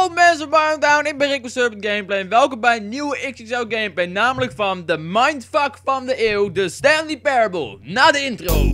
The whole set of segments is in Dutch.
Hallo mensen van Down, ik ben Rick Serpent Gameplay en welkom bij een nieuwe XXL Gameplay, namelijk van de mindfuck van de eeuw, de Stanley Parable. Na de intro.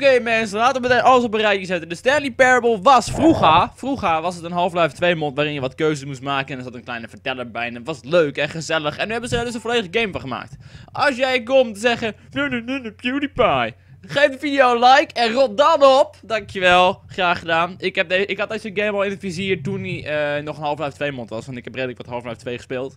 Oké mensen, laten we meteen alles op een rijtje zetten. De Stanley Parable was vroeger, vroeger was het een Half-Life 2 mod waarin je wat keuzes moest maken en er zat een kleine verteller bij en het was leuk en gezellig en nu hebben ze er dus een volledige game van gemaakt. Als jij komt zeggen, nee nee nee nee PewDiePie, geef de video een like en rot dan op. Dankjewel, graag gedaan. Ik, heb ik had deze game al in het vizier toen hij uh, nog een Half-Life 2 mod was, want ik heb redelijk wat Half-Life 2 gespeeld.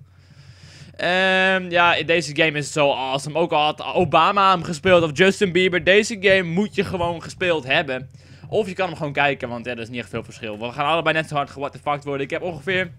Um, ja, deze game is zo awesome. Ook al had Obama hem gespeeld of Justin Bieber. Deze game moet je gewoon gespeeld hebben. Of je kan hem gewoon kijken, want ja, er is niet echt veel verschil. We gaan allebei net zo hard what the fuck worden. Ik heb ongeveer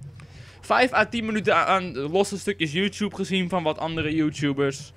5 à 10 minuten aan losse stukjes YouTube gezien van wat andere YouTubers.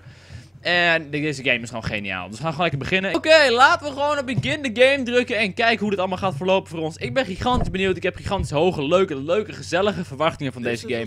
En deze game is gewoon geniaal. Dus we gaan gewoon lekker beginnen. Oké, laten we gewoon op begin de game drukken en kijken hoe dit allemaal gaat verlopen voor ons. Ik ben gigantisch benieuwd. Ik heb gigantisch hoge, leuke, leuke, gezellige verwachtingen van deze game.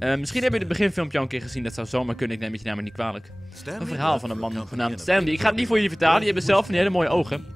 Uh, misschien heb je het beginfilmpje al een keer gezien. Dat zou zomaar kunnen. Ik neem het je namelijk niet kwalijk. Een verhaal van een man genaamd Stanley. Ik ga het niet voor je vertalen. Je hebt zelf een hele mooie ogen.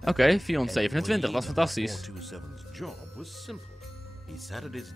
Oké, okay, 427. Dat is fantastisch.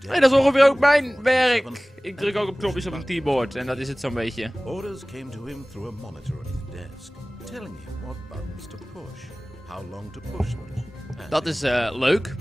Hey, dat is ongeveer ook mijn werk. Ik druk ook op knopjes op een keyboard en dat is het zo'n beetje. Orders came to him through a monitor on his desk, telling him what buttons to push, how long to push them. Dat is uh, leuk.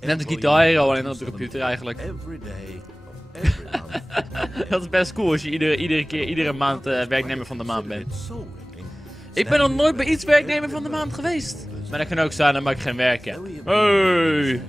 Net een Guitar Hero alleen op de computer eigenlijk. dat is best cool als je iedere, iedere keer, iedere maand uh, werknemer van de maand bent. Ik ben nog nooit bij iets werknemer van de maand geweest. Maar dat kan ook zijn dan ik geen werk heb. Hey.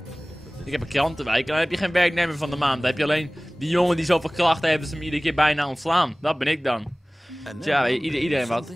Ik heb een krantenwijk dan heb je geen werknemer van de maand. Dan heb je alleen die jongen die zoveel klachten hebben ze hem iedere keer bijna ontslaan. Dat ben ik dan. Tja, ieder, iedereen wat.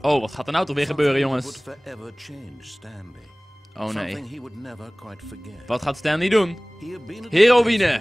Oh, wat gaat er nou toch weer gebeuren, jongens? Oh nee. Wat gaat Stanley doen? Heroïne!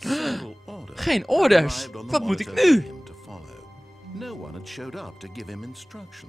Geen orders! Wat moet ik nu?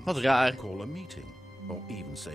Wat raar.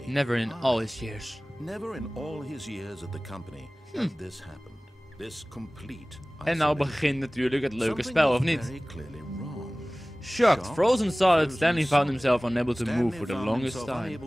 Never in all his years. Never in all his years at the company had hmm. this happened. This complete en nou begint natuurlijk het leuke spel, of niet? Shocked, Frozen saw that Stanley found himself unable to move for the longest time.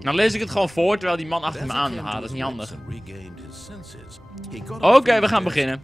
Nou lees ik het gewoon voor terwijl die man achter me aan gaat. Dat is niet handig. Oké, okay, we gaan beginnen.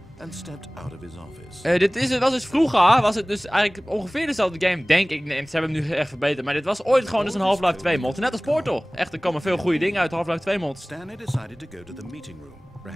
Uh, dit is, was dus vroeger, was het dus eigenlijk ongeveer dezelfde game, denk ik. Nee, ze hebben hem nu echt verbeterd. Maar dit was ooit gewoon dus een Half-Life 2 mod. Net als Portal. Echt, er komen veel goede dingen uit Half-Life 2 mods.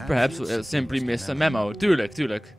Perhaps uh, simply missed a memo. Tuurlijk, tuurlijk.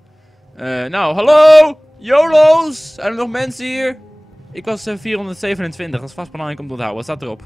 Uh, nou, hallo! YOLO's! Zijn er nog mensen hier? Ik was uh, 427, dat is vast belangrijk om te onthouden. Wat staat erop?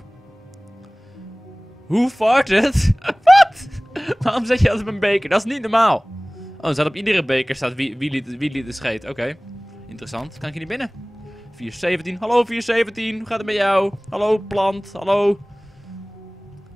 Hoe farted? Wat? Waarom zet je dat op een beker? Dat is niet normaal. Oh, er staat op iedere beker staat wie, wie, liet, wie de scheet. Oké. Interessant. Kan ik hier niet binnen? 417. Hallo 417. Hoe gaat het met jou? Hallo plant. Hallo.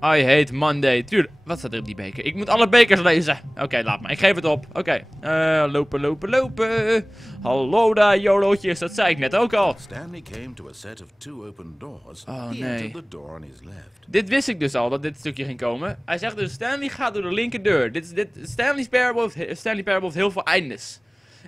I hate Monday. Tuurlijk. Wat staat er op die beker? Ik moet alle bekers lezen. Oké, laat maar. Ik geef het op. Oké. Okay. Uh, eh, lopen, lopen, lopen. Hallo daar, YOLO'tjes. Dat zei ik net ook al. Stanley came to a set of two open doors. Oh nee. The door on his left. Dit wist ik dus al, dat dit stukje ging komen. Hij zegt dus, Stanley gaat door de linkerdeur. Dit, dit, Stanley's Parable heeft, Stanley Parable heeft heel veel eindes.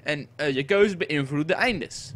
En uh, je keuze beïnvloedt de eindes.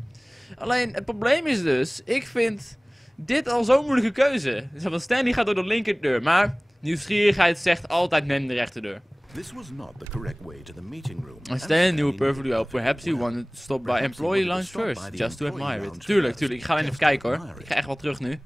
Alleen, het probleem is dus, ik vind dit al zo'n moeilijke keuze. Van Stanley gaat door de linkerdeur, maar nieuwsgierigheid zegt altijd men de rechterdeur. This was not the correct way to the meeting room. Stanley knew perfectly well. Perhaps he wanted to stop by employee lounge first, just to admire it. Tuurlijk, tuurlijk. Ik ga alleen even kijken hoor. Ik ga echt wel terug nu.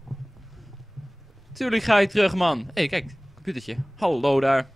Tuurlijk ga ik terug, man. Hé, hey, kijk. Computertje. Hallo daar.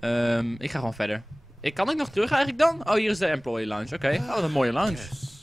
Um, ik ga gewoon verder. Ik, kan ik nog terug eigenlijk dan? Oh, hier is de employee lounge. Oké. Okay. Oh, een mooie lounge.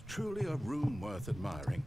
truly a room worth admiring.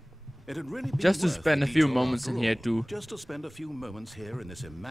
Just to spend a few moments in here too.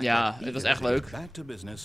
Ja, het was echt leuk.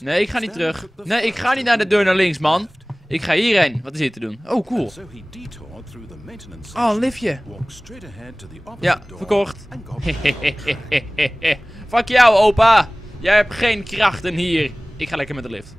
Nee, ik ga niet terug. Nee, ik ga niet naar de deur naar links, man. Ik ga hierheen. Wat is hier te doen? Oh, cool. Oh, een liftje. Ja, verkocht. Fuck jou, opa. Jij hebt geen krachten hier. Ik ga lekker met de lift.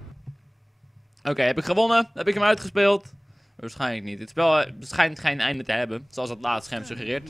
Oké, heb ik gewonnen? Heb ik hem uitgespeeld? Waarschijnlijk niet. Het spel schijnt geen einde te hebben, zoals het laatste scherm suggereert.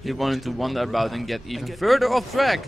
He wanted to wander about and get even further off track.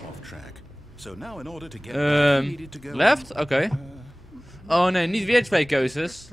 Um, left? Oké. Okay. Uh, oh nee, niet weer twee keuzes.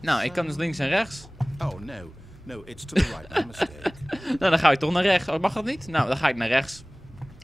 Nou, ik kan dus links en rechts. Oh no, no, it's to the right. My mistake. Nou, dan ga ik toch naar rechts. Oh, mag dat niet? Nou, dan ga ik naar rechts.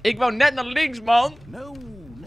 Ik wou net naar links, man. No.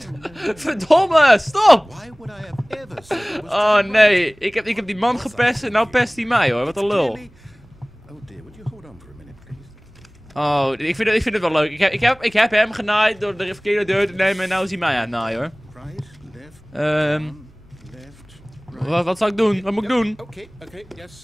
Verdomme, stop! Oh nee, ik heb, ik heb die man gepest en nou pest hij mij hoor. Wat een lul. Oh? Oh, ik vind, het, ik vind het wel leuk. Ik heb, ik, heb, ik heb hem genaaid door de verkeerde deur te nemen en nou is hij mij aan het naaien hoor. Ehm, right. wat, wat zal ik doen? Wat moet ik doen? Yes.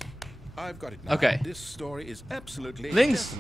Is absolutely, Links.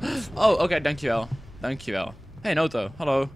Oh, oké, dankjewel. Dankjewel. Hé, hey, een auto. Hallo.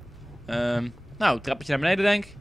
Ehm, nou, trappetje naar beneden denk ik.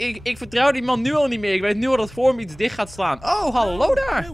Ik, ik. vertrouw die man nu al niet meer. Ik weet nu al dat voor me iets dicht gaat slaan. Oh, hallo daar.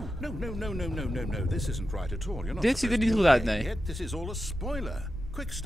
Dit ziet er niet goed uit, nee.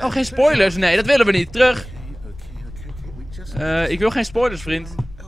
Oh, geen spoilers. Nee, dat willen we niet. Terug. Okay, okay, okay, okay. Eh, ik wil geen spoilers, vriend. Oh?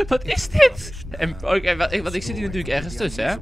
Wat is dit? En, oké, wat, ik- want ik zit hier natuurlijk ergens tussen, hè?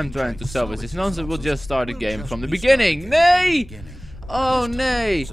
I'm trying to salvage this nonsense, we'll just start the game from the beginning. Nee! Oh, nee.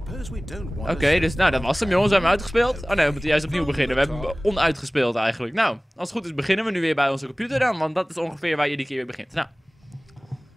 Oké, dus nou, dat was hem, jongens. We hebben uitgespeeld. Oh nee, we moeten juist opnieuw beginnen. We hebben onuitgespeeld eigenlijk. Nou, als het goed is beginnen we nu weer bij onze computer dan. Want dat is ongeveer waar je die keer weer begint. Nou,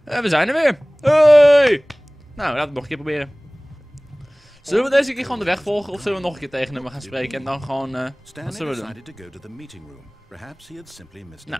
eh, we zijn er weer. Hey! Nou, laten we het nog een keer proberen. Zullen we deze keer gewoon de weg volgen? Of zullen we nog een keer tegen hem gaan spreken en dan gewoon... eh, wat zullen we doen?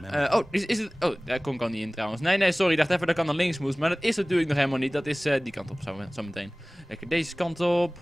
Nou, eh, oh, is, is het... Oh, daar kon ik al niet in trouwens. Nee, nee, sorry. Ik dacht even dat ik naar links moest. Maar dat is natuurlijk nog helemaal niet. Dat is eh, die kant op zo, zo meteen. Lekker deze kant op.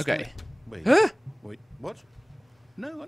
Oké. Wait, Huh? what? No,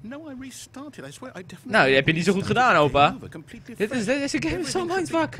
no, I restarted. I swear, I definitely. Nou, die heb je niet zo goed gedaan, opa. Dit is, deze game is zo mindfuck.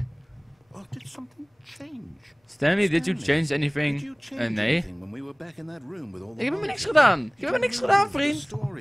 Oh, did something change? Stanley, did you change anything? Did you change nee. anything when we were back in that room with all the Ik heb helemaal niks gedaan. Ik heb helemaal niks gedaan, vriend. or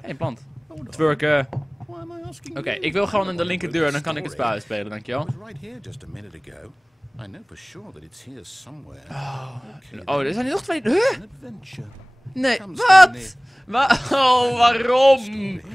Hé, plant. Twerken. Oké, ik wil gewoon in de linker deur, dan kan ik het spel It dankjewel. Oh, then. er zijn hier nog twee... Huh? Nee, wat? Oh, waarom?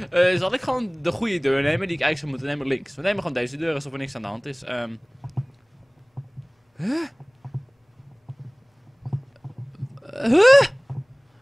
Eh, zal ik gewoon de goede deur nemen die ik eigenlijk zou moeten nemen links? We nemen gewoon deze deur alsof er niks aan de hand is. Ehm Huh? Huh?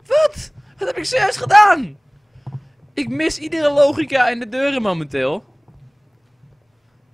Wat? Wat heb ik serieus gedaan? Ik mis iedere logica in de deuren momenteel.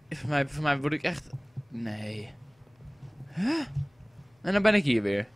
Voor mij, voor mij word ik echt... Nee. Huh? En dan ben ik hier weer.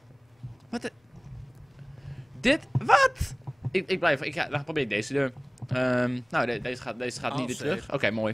Dit? Wat? Ik, ik blijf... Ik ga, dan probeer ik deze deur. Ehm, nou, de- deze gaat, deze gaat niet weer terug. Oké, mooi.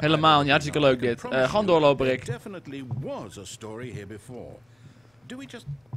Helemaal niet, hartstikke leuk dit. promise gewoon doorlopen, Rick.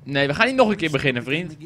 Nee, we gaan niet nog een keer beginnen, begin vriend.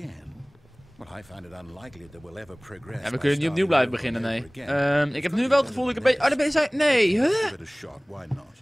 Ja, we kunnen niet opnieuw blijven beginnen, nee. Ehm, ik heb nu wel het gevoel dat ik een beetje... Oh, daar ben je... Nee, huh? Not?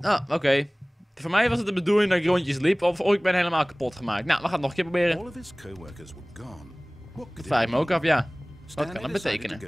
Ah, oké. Voor mij was het de bedoeling dat ik rondjes liep, of, of ik ben helemaal kapot gemaakt. Nou, we gaan het nog een keer proberen. All of his co-workers were gone. What could Dat vraag ik me ook af, ja. Stanley kan dat betekenen?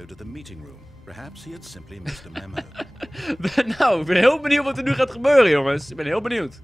Nou, ik ben heel benieuwd wat er nu gaat gebeuren, jongens. Ik ben heel benieuwd.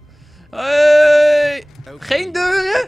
Hey! Geen deuren?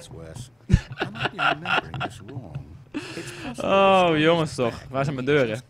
Oh, jongens toch. Waar zijn mijn deuren?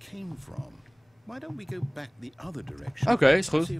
Just came from. Why don't we go back the other direction? Oké, is goed.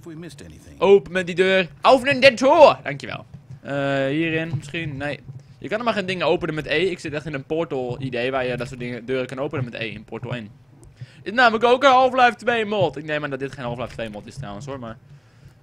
Open met die deur. Open de deur! Dankjewel. Eh, hierin misschien? Nee. Je kan er maar geen dingen openen met E. Ik zit echt in een portal idee waar je dat soort dingen, deuren kan openen met E in Portal 1. Is namelijk ook een Half-Life 2 mod. Ik neem aan dat dit geen Half-Life 2 mod is trouwens hoor, maar...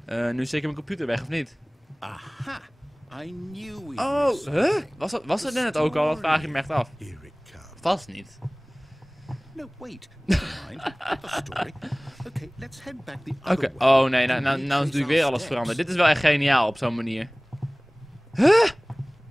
eh, nu zeker mijn computer weg, of niet? Aha! I knew we Oh, huh? Was dat, was dat net ook al? Dat vraag ik me echt af. It. Vast niet. No, wait. Never mind. Story. Okay, let's head back the Oké, other way. oh nee, nou, nou, nou is natuurlijk weer alles steps. veranderd. Dit is wel echt geniaal op zo'n manier. Huh?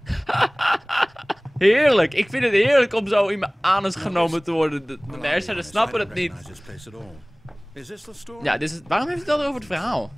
heerlijk, ik vind het heerlijk om zo in mijn anus genomen te worden. De, de hersenen snappen het niet. Ja, dit is, waarom heeft hij het altijd over het verhaal?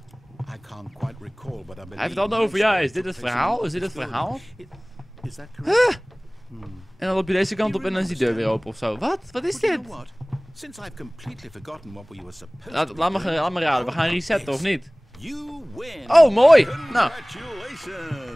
Hij heeft het over, ja, is dit het verhaal? Is dit het verhaal? building. En dan loop je deze kant op en dan is die deur weer open of zo. Wat? Wat is dit? Laat, laat, me, laat me raden, we gaan resetten of niet? Oh, mooi! Nou,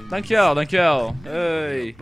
dankjewel, dankjewel. Hey.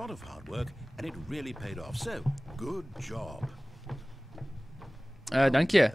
Eh, dank je.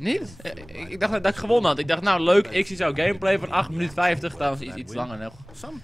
Niet? Eh, Ik, dacht dat ik gewonnen had. Ik dacht, nou leuk, ik zie zo gameplay van 8 minuten 50. Trouwens iets, iets langer nog.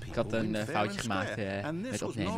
Ik had een, eh, foutje gemaakt, eh, met opnemen.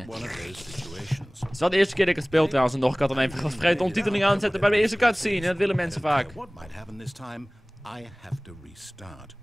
Het is wel de eerste keer dat ik het speel trouwens. En nog, ik had dan even vergeten de ondertiteling aan te zetten bij de eerste cutscene. En dat willen mensen vaak.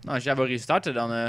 Nou, als jij wil restarten, dan... eh,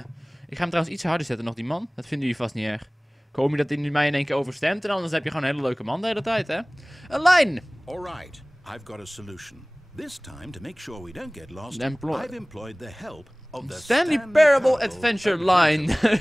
ik ga hem trouwens iets harder zetten nog, die man. Dat vinden jullie vast niet erg. Hoop niet dat hij nu mij in één keer overstemt. En anders heb je gewoon een hele leuke man de hele tijd, hè. Een lijn! All right, I've got a solution. This time, to make sure we don't get lost, Employ- I've employed the help of the Stanley Parable Adventure Line.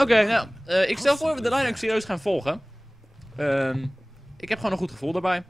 Oké, the nou, eh, ik stel voor dat we de lijn ook serieus gaan volgen. Ehm, ik heb gewoon een goed gevoel daarbij.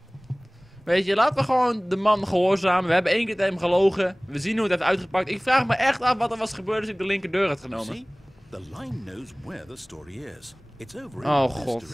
Weet je, laten we gewoon de man gehoorzamen. We hebben één keer tegen hem gelogen. We zien hoe het heeft uitgepakt. Ik vraag me echt af wat er was gebeurd als ik de linkerdeur had genomen. See, the line knows where the story is. It's over in Oh god.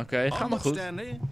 Oké, nog Onward, goed.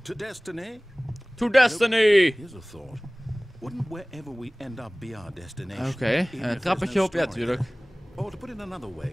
To destiny. To Destiny! Wouldn't wherever we end up be our destination? Oké, even een trappetje op, ja tuurlijk.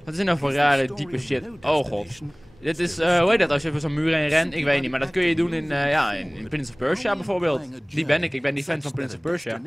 Wat is dit nou voor rare, of shit? Oh god. Dit is, eh, hoe heet dat, als je over zo'n muur heen rent? Ik weet niet, maar dat kun je doen in, eh, ja, in, in Prince of Persia bijvoorbeeld. Die ben ik, ik ben die fan van Prince of Persia.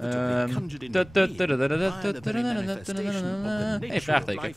Ehm, Hey, vraagteken.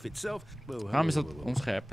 Waarom is dat onscherp?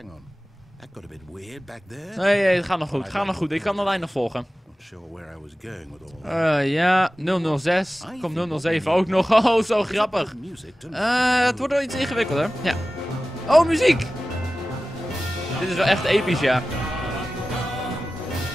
Nee, nee, het gaat nog goed, het gaat nog goed. Ik kan de lijn nog volgen. Eh, ja, 006. Komt 007 ook nog. Oh, zo grappig. Eh, het wordt wel iets ingewikkelder. Ja. Oh, muziek! Dit is wel echt episch, ja.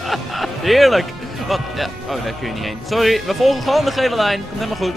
Heerlijk! Wat? Ja. Oh, daar kun je niet heen. Sorry, we volgen gewoon de gele lijn. Komt helemaal goed.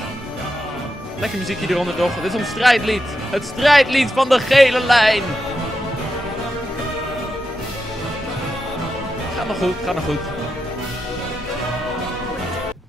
Lekker muziekje eronder toch? Dit is een strijdlied. Het strijdlied van de gele lijn. Gaat nog goed, gaat nog goed.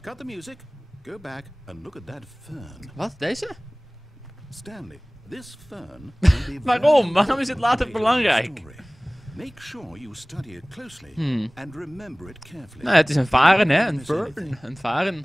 Cut the music. Go back and look at that fern. Wat? Deze? Stanley, this fern Waarom? Waarom is dit later belangrijk? Make sure you study it closely Hmm. and remember it carefully. Nou, het is een varen, hè? Een fern. Een varen.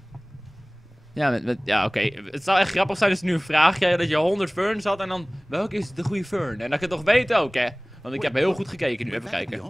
Ja, met, met, ja oké. Het zou echt grappig zijn als nu een vraag krijgt dat je 100 ferns had en dan... Welke is de goede fern? En dat ik het toch weet ook, hè? Want ik heb heel goed gekeken nu. Even kijken.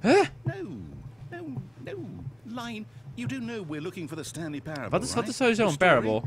Huh? No, no, no. Line, you do know we're looking for the Stanley Parable, Wat is, wat is sowieso een parable?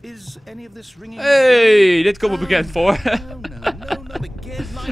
Is any of this ringing? Hey, dit komt me bekend voor.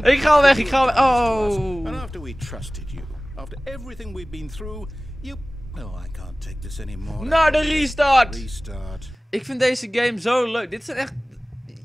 Ik ga al weg, ik ga al weg. And Oh. after we trusted you, after everything we've been through, you... No, I can't take this anymore. Naar de restart! Restart. Ik vind deze game zo leuk. Dit is echt...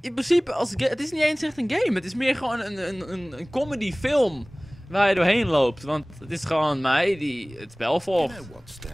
In principe, als het is niet eens echt een game. Het is meer gewoon een, een, een, een comedy film waar je doorheen loopt. Want het is gewoon mij die het spel volgt.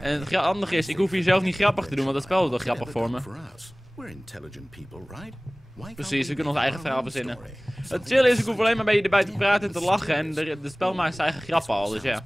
En het andere is, ik hoef hier zelf niet grappig te doen, want dat spel is wel grappig voor me. Precies, we kunnen ons eigen verhaal verzinnen. Het chill is, ik hoef alleen maar een beetje erbij te praten en te lachen. En de, de spel maakt zijn eigen grappen al, dus ja.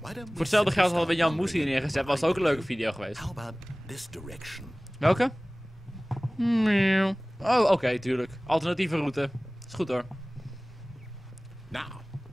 Voor hetzelfde geld hadden we Jan Moes hier neergezet, was ook een leuke video geweest. Welke? Oh, oké, tuurlijk. Alternatieve route. Is goed hoor. Now,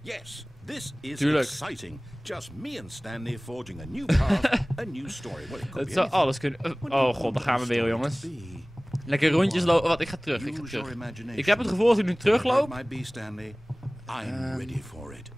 yes, this is Tuurlijk. exciting. Just me and Stanley forging a new path, a new story. Well, it could Het zou alles kunnen... Oh god, daar gaan we weer jongens. Lekker rondjes lopen. Wat, ik ga terug, ik ga terug. Ik heb het gevoel als ik nu terugloop... it.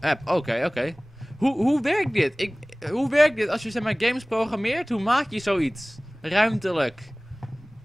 App, oké, oké. Hoe, hoe werkt dit? Ik, hoe werkt dit als je zeg maar games programmeert? Hoe maak je zoiets? Ruimtelijk.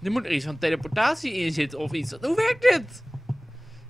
Er moet er iets van teleportatie in zitten of iets. Hoe werkt dit?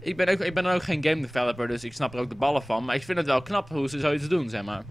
Ik ben, ook, ik ben dan ook geen game developer, dus ik snap er ook de ballen van. Maar ik vind het wel knap hoe ze zoiets doen, zeg maar.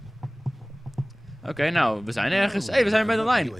Oké, nou, we zijn ergens. Hé, hey, we zijn bij de lijn.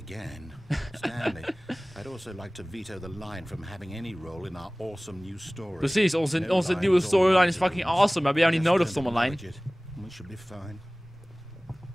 I'd also like to veto the line from having any role in our awesome new story. Precies, onze, onze nieuwe or storyline is fucking awesome. We hebben jou niet nodig, stomme lijn. budget. We should be fine.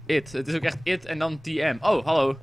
It. Het is ook echt it en dan TM. Oh, hallo.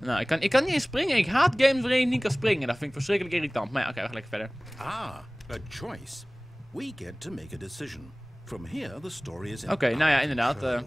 Nou, ik kan, ik kan niet eens springen. Ik haat games waarin je niet kan springen. Dat vind ik verschrikkelijk irritant. Maar ja, oké, we gaan lekker verder. Ah, a choice. We get to make a decision. From here, the story is Oké, nou ja, inderdaad, eh.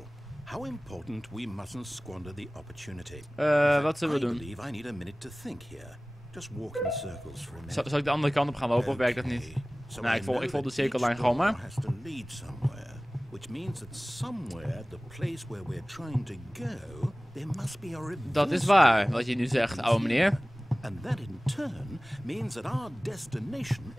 How important we mustn't squander the opportunity. Eh, wat zullen we I doen? believe I need a minute to think here. Just walk in circles for a minute. Zal, zal ik de andere kant op gaan lopen of werkt dat niet? Okay, so Nou, I ik volg- ik volg de cirkellijn gewoon maar. door has to lead somewhere, which means that somewhere the place where we're trying to go, there must be a reverse Dat is waar, wat je nu zegt, oude meneer. And that in turn means that our destination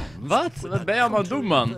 Wat? Wat ben je allemaal doen, man?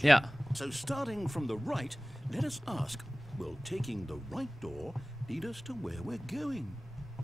Ja. So starting from the right, let us ask, will taking the right door lead us to where we're going?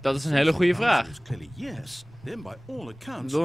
Dat is een hele goede vraag. door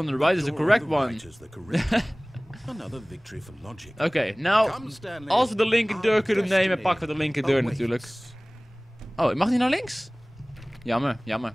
correct on the one. right is the correct one. Another victory for logic. Oké, nou, Come, Stanley. als we de linkerdeur kunnen nemen, pakken we de linkerdeur natuurlijk. Oh, ik mag niet naar links? Jammer, jammer.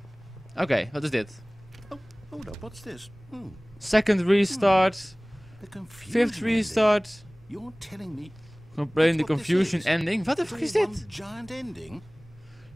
Oké, wat is dit? Oh, hold up, what's this? Hmm, Second restart, the confusion fifth ending. restart, You're telling me complaining the confusion ending. Wat de fuck is dit? giant ending?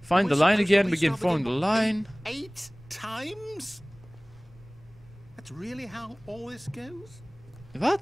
Find the line again, begin restart following the line. Eight times? That's really how all this goes? Wat?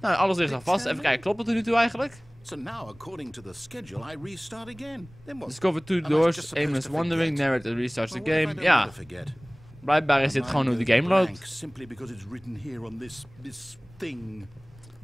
Nou, alles ligt al vast. Even kijken, klopt het er nu toe eigenlijk? So now, according to the schedule, I restart again. Then what? Discover two Am I doors, just supposed aimless to wandering, forget? narrator restarts the Well, what if I game. don't Ja, want to forget? blijkbaar is dit My gewoon hoe mind de game goes loopt. blank Simply because it's written here on this this thing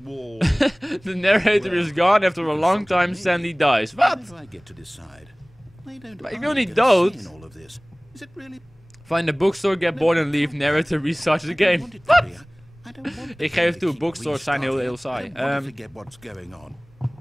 wall. The narrator is gone after a long time Sandy dies. Wat? How do I get to decide? Why don't Maar ik I wil niet get a dood. say in all of this? Is it really Find the bookstore, get bored and leave, narrator restarts the I don't game. want it to be. I don't want the Ik game geef to toe, keep bookstores zijn heel, heel restarting. saai. I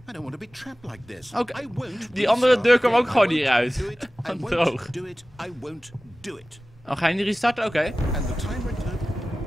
I don't want to be trapped like this. Oké, I won't die andere deur kwam ook gewoon hieruit. droog. do it. I won't do it. Oh, ga je niet restarten? Oké. And the timer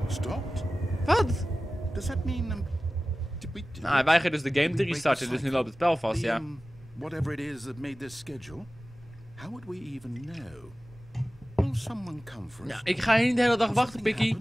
stopped. Wat? Does that mean um, Nou, hij weigert dus de game te restarten, dus nu loopt het spel vast, ja. um, whatever it is that made this schedule. How would we even know? Will someone come for us? Ja, ik ga hier niet de hele dag wachten, Pikkie.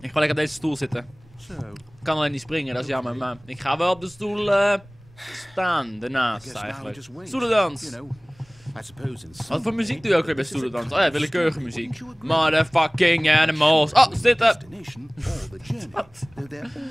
Ik ga lekker op deze stoel zitten. So, kan alleen niet springen, dat is jammer, maar ik ga wel op de stoel eh, staan, daarnaast eigenlijk. Stoelendans! Wat voor muziek doe je ook weer bij stoelendans? Oh ja, willekeurige muziek. Motherfucking animals. Oh, zitten!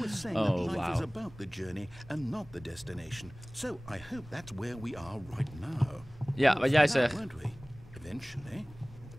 saying Oh, wow. about the journey and not the destination. So I hope that's where we are right now. Ja, wat jij zegt.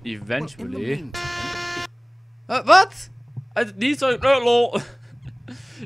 Eventually. Eh, wat? Niet zo... Oh, lol.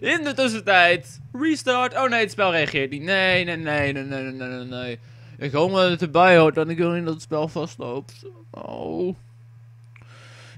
In de tussentijd. Restart. Oh nee, het spel reageert niet. Nee, nee, nee, nee, nee, nee, nee, nee. Ik hoop dat het erbij hoort, want ik wil niet dat het spel vastloopt. Oh.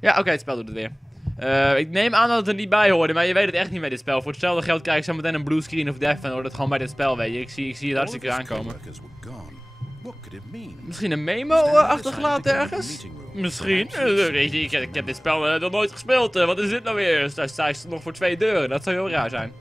Ja, oké, het spel doet het weer. Eh, ik neem aan dat het er niet bij hoorde, maar je weet het echt niet bij dit spel. Voor hetzelfde geld krijg ik zo meteen een blue screen of death en hoort het gewoon bij dit spel, weet je. Ik zie, ik zie het hartstikke aankomen. Misschien een memo eh, achtergelaten ergens? Misschien. Eh, it's- weet je, ik, ik heb dit spel eh, nog nooit gespeeld. wat is dit nou weer? Daar sta je nog voor twee deuren. Dat zou heel raar zijn.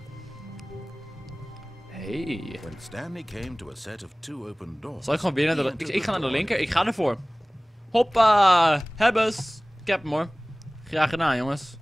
Hey. When Stanley came to a set of two open doors. Zal ik gewoon weer naar de... Ik, ik ga naar de linker. Ik ga ervoor. Hoppa. Hebbes. Ik heb hem hoor. Graag gedaan jongens.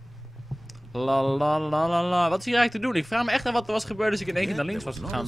La la la la la. Wat is hier eigenlijk te doen? Ik vraag me echt af wat er was gebeurd als ik in één keer naar links was gegaan.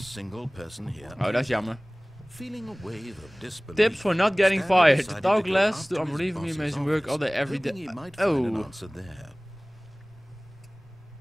Oh, dat is jammer. Feeling a wave of disbelief, Tips for not getting fired. To talk less, to unbelievably amazing work all day, every day. Oh.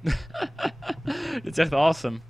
Dit is echt awesome.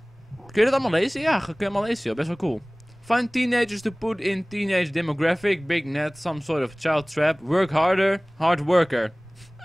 Kun je dat allemaal lezen? Ja, kun je allemaal lezen, joh. Best wel cool. Find teenagers to put in teenage demographic, big net, some sort of child trap, work harder, hard worker.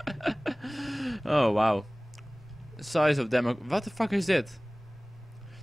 oh, wow. Size of demo... What the fuck is dit?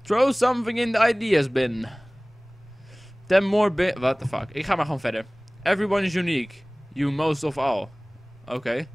Throw something in the ideas bin. Ten more bin... What the fuck? Ik ga maar gewoon verder. Everyone is unique. You most of all. Oké.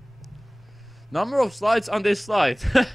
Number of slides on this slide.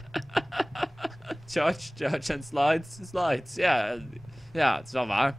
Judge, judge en slides, slides. Ja, ja, het is wel waar.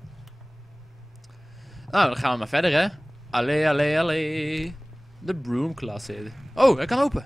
Nou, dan gaan we maar verder, hè. Allee, allee, allee. De broom closet. Oh, hij kan open.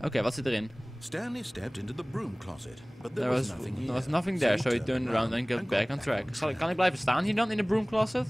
Oké, wat zit erin? Stanley stepped into the broom closet, but there, There was, was, nothing there here. was nothing So there, so he turned around and got back on track. Zal, kan ik blijven staan hier dan, in de broom closet?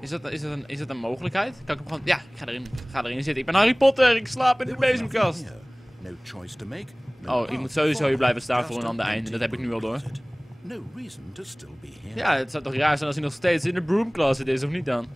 Is dat, is dat, een, is dat een mogelijkheid? Kan ik hem gewoon... Ja, ik ga erin, ga erin zitten. Ik ben Harry Potter, ik slaap in de bezemkast. No choice to make. no Oh, ik moet sowieso hier blijven staan voor een an ander einde. Dat heb ik nu al door. closet. No reason to still be here. Ja, het zou toch raar zijn als hij nog steeds in de broom closet is, of niet dan?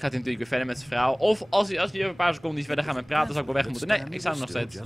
Gaat hij natuurlijk weer verder met zijn verhaal. Of als hij, als hij een paar seconden verder gaat met praten, zou ik wel weg moeten. Nee, ik sta er nog steeds.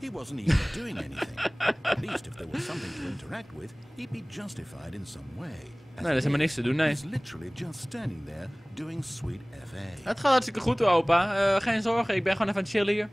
He wasn't even doing anything. At least if there was something to interact with, he'd be justified in some way. Nee, er is helemaal niks te doen, nee. He's literally just standing there doing sweet FA. Het gaat hartstikke goed hoor, opa. Eh, geen zorgen, ik ben gewoon even aan het chillen hier.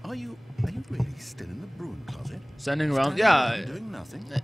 Are you are you really still in the broom closet? Standing around, ja, around doing nothing? nee.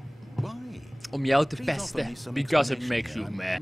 Om jou te pesten. Because it makes you mad.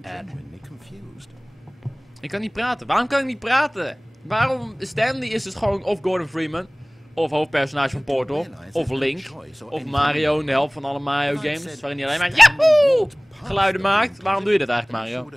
Ik kan niet praten. Waarom kan ik niet praten? Waarom? Stanley is dus gewoon, of Gordon Freeman. Of hoofdpersonage van Portal. Of Link. Of Mario in de helft van alle Mario games. Waarin hij alleen maar Yahoo! geluiden maakt. Waarom doe je dat eigenlijk, Mario?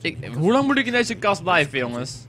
Ik, hoe lang moet ik in deze kast blijven, jongens?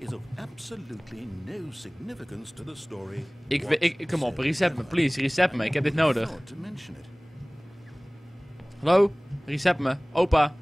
Ik, ik, ik, kom op, reset me, please, reset me. Ik heb dit nodig. Hallo? Reset me. Opa.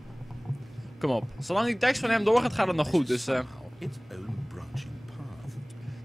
Kom op. Zolang die tekst van hem doorgaat, gaat het nog goed, dus... Uh...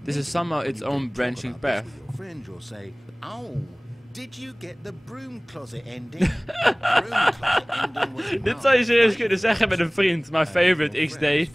This is somehow its own branching path. Did you get the broom closet ending? broom closet ending was Dit zou je serieus kunnen zeggen met een vriend. My favorite XD.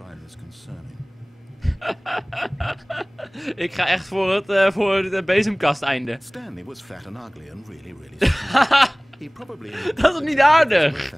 Ik ga echt voor het, uh, voor het bezemkast einde. Stanley was fat and ugly and really, really Dat is niet aardig.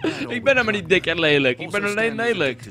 ik ben helemaal niet dik en lelijk. Ik ben alleen lelijk.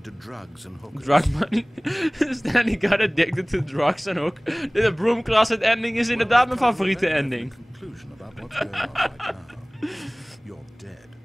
Drug money. Stanley got addicted to drugs and hook. De broom closet ending is inderdaad mijn favoriete ending.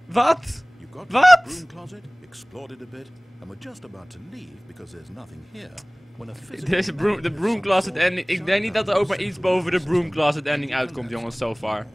Wat? Wat? Broom, de broom closet ending. Ik denk niet dat er ook maar iets boven de broom closet ending uitkomt, jongens, so far.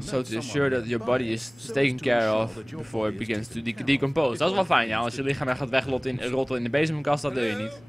So to ensure that your body is taken care of before it begins to de decompose. Dat is wel fijn, ja. Als je lichaam gaat wegrotten in, rotten in de bezemkast, dat doe je niet.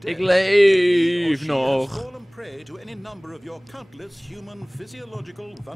Ik leef nog.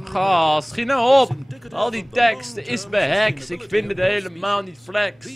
Gast, schiet nou op. Al die tekst is beheks. Ik vind het helemaal niet flex.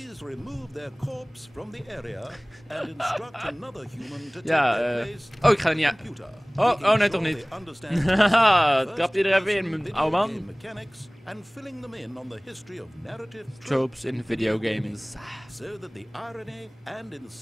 ja, uh, oh, ik ga er niet uit. Oh, oh nee, toch niet. Haha, trap je er even in, ouwe man. Tropes in videogames.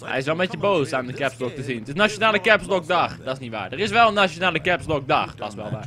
Hij is wel een beetje boos aan de Caps Lock te zien. Het is Nationale Caps Lock Dag. Dat is niet waar. Er is wel een Nationale Caps Lock Dag. Dat is wel waar.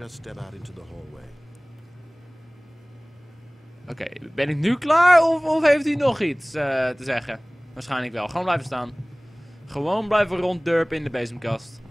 Oké, ben ik nu klaar of, of heeft hij nog iets uh, te zeggen? Waarschijnlijk wel. Gewoon blijven staan. Gewoon blijven ronddurpen in de bezemkast.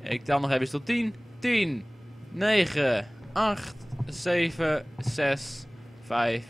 Ik tel nog even tot 10. 10, 9, 8, 7, 6, 5,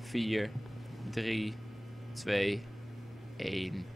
4, 3, 2, 1,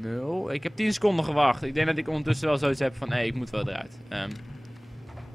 0. Ik heb 10 seconden gewacht. Ik denk dat ik ondertussen wel zoiets heb van, hé, hey, ik moet wel eruit. Um,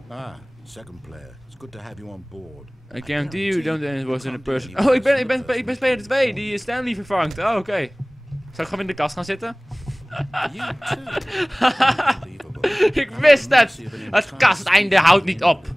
ah, second player. It's good to have you on board. I guarantee you don't was in a person. Oh, ik ben, ik ben, ik ben speler 2 die Stanley vervangt. Oh, oké. Okay. Zou ik gewoon in de kast gaan zitten? ik wist het! Het kasteinde houdt niet op.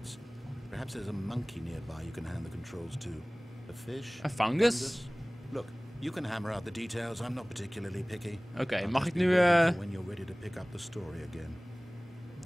Een fungus? Look, you can hammer out the details. I'm not particularly picky. Oké, okay, mag ik nu uh...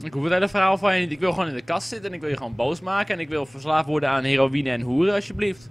Ik hoef het hele verhaal van je niet. Ik wil gewoon in de kast zitten en ik wil je gewoon boos maken. En ik wil verslaafd worden aan heroïne en hoeren, alsjeblieft.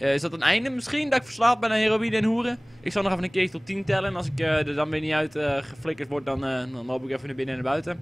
Uh, is dat een einde misschien, dat ik verslaafd ben aan heroïne en hoeren? Ik zal nog even een keer tot 10 tellen. En als ik uh, er dan weer niet uit uh, geflikkerd word, dan, dan loop ik even naar binnen en naar buiten.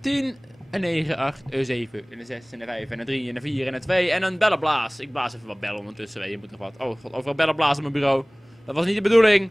10, en 9, 8, 7, en 6, en 5, en 3, en 4, en 2 en een bellenblaas. Ik blaas even wat bellen ondertussen. Je moet nog wat. Oh, god, overal bellen blazen op mijn bureau. Dat was niet de bedoeling.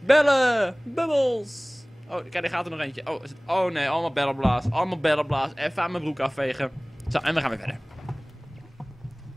Bellen! Bubbles! Oh, kijk, er gaat er nog eentje. Oh, oh nee, allemaal bellenblaas. Allemaal bellenblaas. Even aan mijn broek afvegen. Zo, en we gaan weer verder.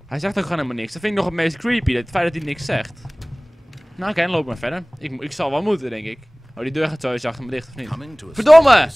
Hij zegt ook gewoon helemaal niks. Dat vind ik nog het meest creepy. Het feit dat hij niks zegt. Nou, oké, dan loop maar verder. Ik, ik zal wel moeten, denk ik. Oh, die deur gaat sowieso achter me dicht, of niet? Verdomme!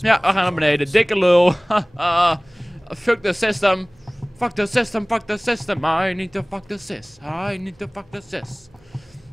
Ja, we gaan naar beneden. Dikke lul. fuck the system. Fuck the system, fuck the system. I need to fuck the sys. I need to fuck the sys.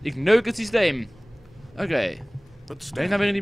Ik neuk het systeem. Oké. Okay. Ben in die...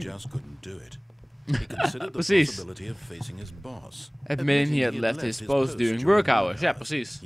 precies. Admitting he had left his post during work hours. Ja, precies.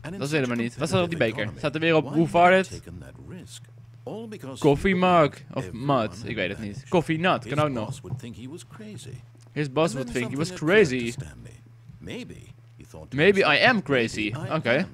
Dat is helemaal niet. Wat staat er op die beker? Staat er weer op hoe far it? Coffee mug. Of mud. Ik weet het niet. Coffee nut. Kan ook nog. His boss would think he was crazy. Maybe I am crazy. Oké. Okay.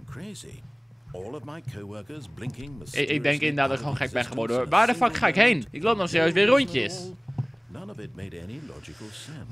Ik, ik denk inderdaad dat ik gewoon gek ben geworden Waar de fuck ga ik heen? Ik loop nog serieus weer rondjes.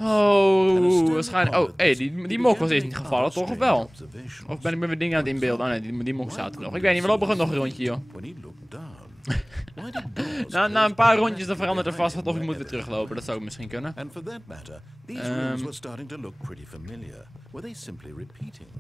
Oh, waarschijnlijk. Oh, hey, die, die mok was eerst niet gevallen, toch? Of wel? Of ben ik met mijn dingen aan het inbeelden? Oh nee, die, die mok staat er nog. Ik weet niet, we lopen gewoon nog een rondje, joh. Na, een paar rondjes dan verandert er vast wat of je moet weer teruglopen. Dat zou went? misschien kunnen. Um?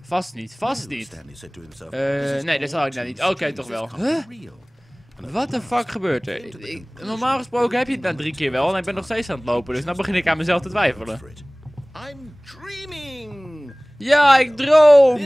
Vast niet, vast niet. Eh, "This is nee, dat zou ik nou niet. Oké, toch wel. Huh? Real." And at Wat de fuck gebeurt er? Ik- normaal gesproken heb je het na drie keer wel en ik ben nog steeds aan het lopen. Dus nou begin ik aan mezelf te twijfelen. Ja, ik droom!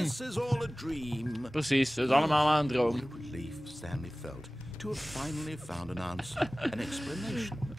Precies, het is allemaal aan een droom.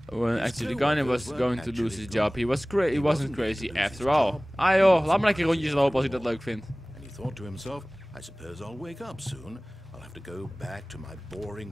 When actually Gunner was going to lose his job, he, was cra he wasn't crazy after all. Ah joh, laat me lekker rondjes lopen als ik dat leuk vind. And he thought to himself, I suppose I'll wake up soon.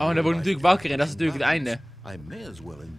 Oh, en dan word ik natuurlijk wakker en dat is natuurlijk het einde.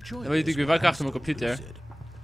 Dan word je natuurlijk weer wakker achter mijn computer.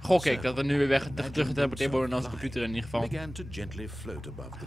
Gok ik dat we nu weer weg terug worden naar onze computer in ieder geval.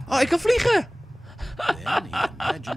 Oh, ik kan vliegen!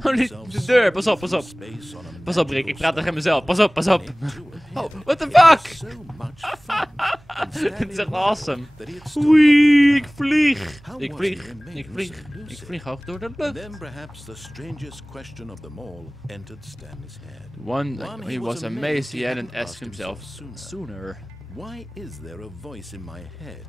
Oh, niet de deur, pas op, pas op. through space on a Pas op Rick, ik praat tegen mezelf. Pas op, pas op. star. And it too Oh, what the fuck? so much fun. And Dit is echt awesome. that he had still Wee, got ik vlieg. Ik vlieg, ik vlieg, ik vlieg hoog door de lucht. then perhaps the strangest question of them all entered Stanley's head. One, One, he was amazed he hadn't asked himself sooner. Why is there a voice in my head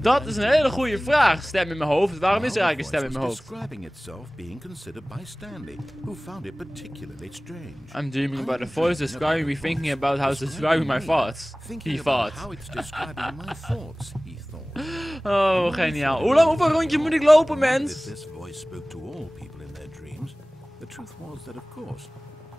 Dat I is do? een hele goede vraag. Stem in mijn hoofd. Waarom is er Now the eigenlijk een stem in voice mijn was hoofd? describing itself being considered by Stanley, who found it particularly strange. I'm dreaming about a I'm voice dreaming describing me about a thinking voice about how it's describing my me, thoughts. Thinking He about thought. how it's describing my thoughts, he thought. Oh, geniaal. Hoe lang, hoeveel rondjes moet ik lopen, If mens? this voice spoke to all people in their dreams, the truth was that, of course,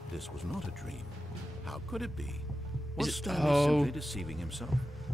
this was not a dream. How could it be? Was it- Stanley oh. simply deceiving himself,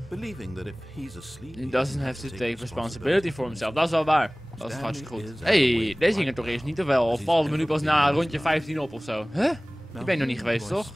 believing that if he's asleep, He doesn't have to take responsibility for himself. Dat is wel waar. Dat is hartstikke goed. hey, deze ging er toch eerst niet, of wel? Of vallen we nu pas na rondje 15 op of zo? Huh? Ik ben nog niet geweest, toch?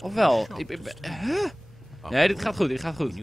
Of wel? Ik, ik ben... Stanley. Huh? After Nee, dit gaat goed, dit gaat goed.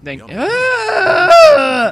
Denk... Huh?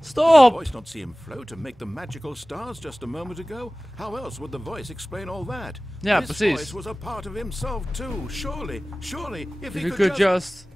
Stop! voice not see him float and make the magical stars just a moment ago? How else would the voice explain all that? Ja, precies. voice was a part of himself too. Surely, surely, if he could just...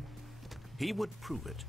he would prove it.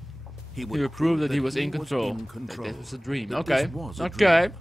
He He would prove that he was in control. in That control. this was a dream. that Okay. was a Okay. dream.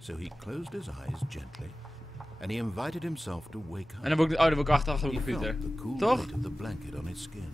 So he closed his eyes gently, and he invited himself to wake up. En dan word ik, oh, dan word ik achter He computer. the cool Toch? of the blanket on his skin,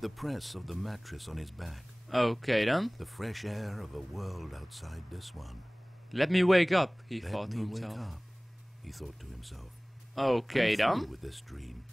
the press of the mattress on his back, Oké dan. the fresh air of a world outside this one. Let me wake up, he Let thought to himself. up, he thought to himself. I'm dan. with this dream.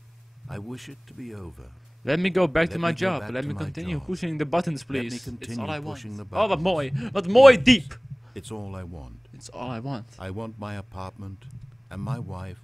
I wish it to be over. Let me go back Let to my job. Let me continue job. pushing the buttons, please. It's all I pushing want. Oh, wat mooi. Wat mooi diep. It's all I want. It's all I want. I want my apartment, and my wife,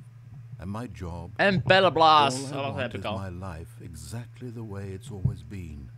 and my job. En All bellenblaas. I Oh, dat want heb is ik al. my life exactly the way it's always been.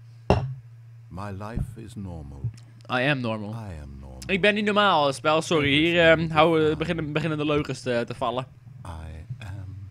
My life is normal. I am normal. I am normal. Ik ben niet normaal, spel. Sorry. Hier ehm, houden, beginnen, beginnen de leugens te, te vallen. I am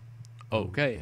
Oké. okay.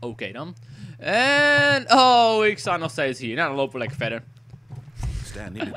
Oké dan. En... Oh, ik sta nog steeds hier. Nou, dan lopen we lekker verder. Stanley.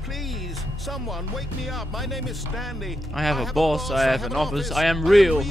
Please, someone wake me up. My name is Stanley. I have a boss, I have an office, I am real.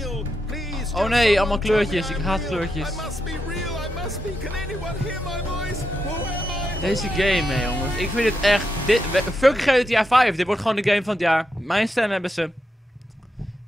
Please, Oh nee, allemaal kleurtjes. Ik haat kleurtjes. I must be real. I must be. Can anyone hear my voice? Who am I? Deze game, hè, jongens. Ik vind het echt... Dit, fuck GTA 5. Dit wordt gewoon de game van het jaar. Mijn stem hebben ze.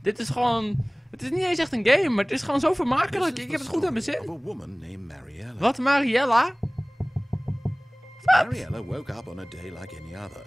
Dit is gewoon... Het is niet eens echt een game, maar het is gewoon zo vermakelijk. Ik heb het goed naar mijn zin. Wat, Mariella? Mariella woke up on a day like any other.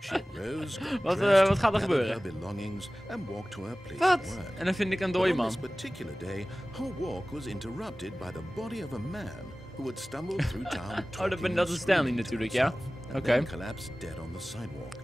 She rose, Wat, eh, wat gaat er gebeuren? her belongings, and walked to her place Wat? En dan vind ik een on man. this particular day, her walk was interrupted by the body of a man who had stumbled through town Oh, dat ben- dat is Stanley natuurlijk, ja? Oké. then collapsed dead on the sidewalk.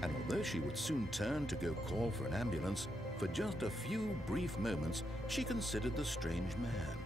And although she would soon turn to go call for an ambulance, for just a few brief moments, she considered the strange man.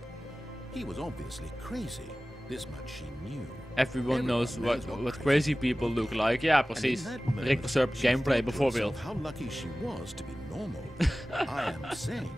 He was obviously crazy. This much she knew. Everyone knows what, what crazy people look like. Ja, And in precies. Rick Serp gameplay bijvoorbeeld. How lucky she was to be normal. I am sane.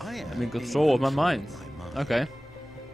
I am I'm in control of my mind. of my Oké. mind.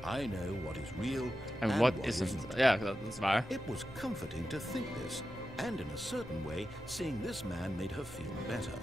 I know what is real En and what what isn't. isn't. Ja, dat is waar. It was comforting to think this, and in a certain way, seeing this man made her feel better.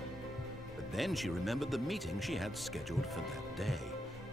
Then she remembered the meeting she had scheduled for that day.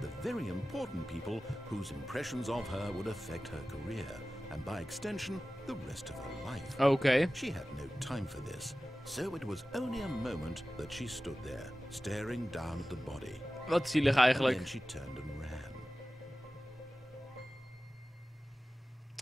The very important people whose impressions of her would affect her career, and by extension, the rest of her life. Okay. She had no time for this, so it was only a moment that she stood there, staring down at the body. Wat zielig And then she turned and ran.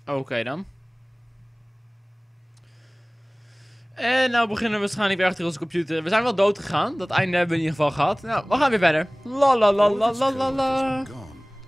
Oké dan. En nou beginnen we waarschijnlijk weer achter onze computer. We zijn wel dood gegaan. Dat einde hebben we in ieder geval gehad. Nou, we gaan weer verder. La la la la la la la.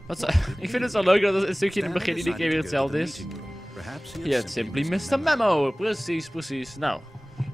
Wat zo- ik vind het zo leuk dat het een stukje in het begin iedere keer weer hetzelfde is. Je hebt simply a memo. Precies, precies. Nou.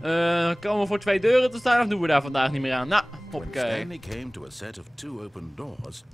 eh, komen we voor twee deuren te staan of doen we daar vandaag niet meer aan? Nou, oké.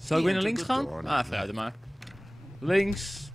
Zal ik weer naar links gaan? Ah, vooruit maar. Links.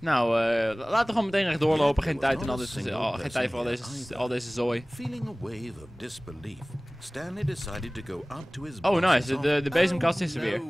Nou, eh, laten we gewoon meteen recht doorlopen. Geen tijd, en al dit, al, geen tijd voor al deze, al deze zooi. Stanley decided to go up to his Oh, nice. De- office. de bezemkast is er weer.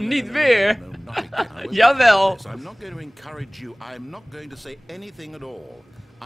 Niet weer. Jawel. I'm not going to encourage you. I'm not going to say anything at all.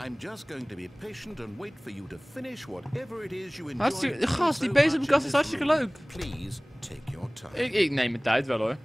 I'm just going to be patient and wait for you to finish whatever it is you enjoy. Gast, die bezemkast is hartstikke leuk. Please take your time. Ik, ik neem mijn tijd wel hoor.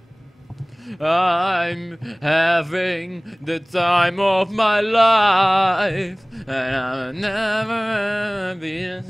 I'm having the time of my life. And I'll never be.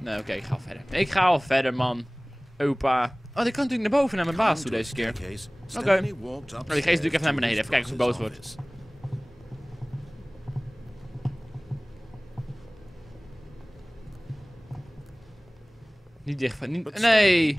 Nee, oké, ik ga al verder. Ik ga al verder, man. Opa. Oh, ik kan natuurlijk naar boven naar mijn baas toe deze keer. Oké. Nou, die geest natuurlijk even naar beneden, even kijken of hij boos wordt. Niet dicht van. Niet, nee!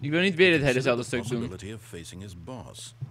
Ik wil niet weer dit hele Consider zelfde the stuk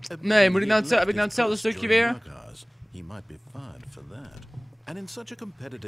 doen. Nee, moet ik nou heb ik nou hetzelfde stukje weer?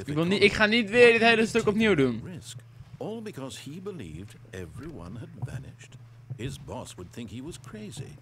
Ik, wil niet, ik ga niet weer dit hele stuk opnieuw doen. All because he believed everyone had vanished. His boss would think he was crazy.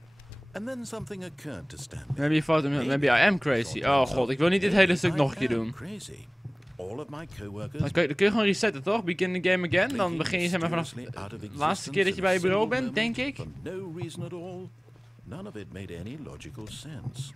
And then something occurred to Stanley. Maybe thought, maybe I am crazy. Oh god, ik wil niet dit hele stuk nog een keer doen. Crazy. All of my coworkers Dan kun, je, dan kun je gewoon resetten, toch? Begin the game again. Dan begin je zeg maar vanaf de laatste keer dat je bij je bureau bent, denk ik. No reason at all. None of it made any logical sense.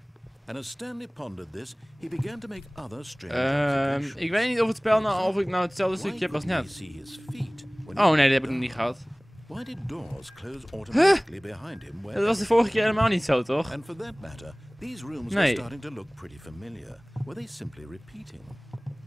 And as Stanley pondered this, he began to make other strange Ehm, observations. ik weet niet of het spel nou, of ik nou hetzelfde stukje heb als net. Oh nee, dat heb ik nog niet gehad. Why did doors close automatically behind him? Where Dat was de vorige keer helemaal niet zo, toch? And for that matter, these rooms Nee. were starting to look pretty familiar. Were they simply repeating?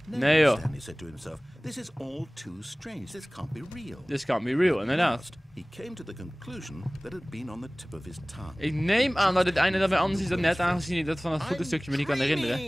Nee, joh. Stanley said to himself, this is all too strange. This can't be real. This can't be real, inderdaad. Last, he came to the conclusion that it had been on the tip of his tongue. Ik neem aan dat dit einde weer anders is dan net, aangezien ik dat van het I'm voetenstukje me niet kan herinneren.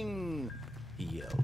He yelled.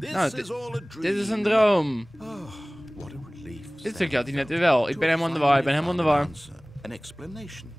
This Nou, dit- is all a dream. Dit is een droom. Oh, what a relief. Dit stukje had hij net weer wel. Ik ben helemaal in de war, ik ben helemaal in de war. An explanation.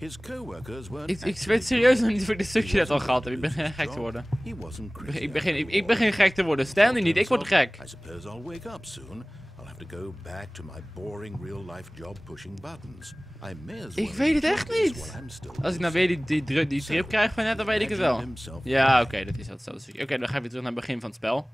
His coworkers weren't Ik, ik weet serieus nog niet voor dit stukje net al gehad heb. Ik lose gek te worden. Ik begin, ik, begin, ik, gek te worden. Stanley niet, ik word gek. I suppose I'll wake up soon. I'll have to go back to my boring real-life job pushing buttons. I may as well Ik weet het echt niet. Als ik nou weer die, die, die trip krijg van net, dan weet ik het wel. Ja, oké, dat is hetzelfde stukje. Oké, dan ga ik weer terug naar het begin van het spel.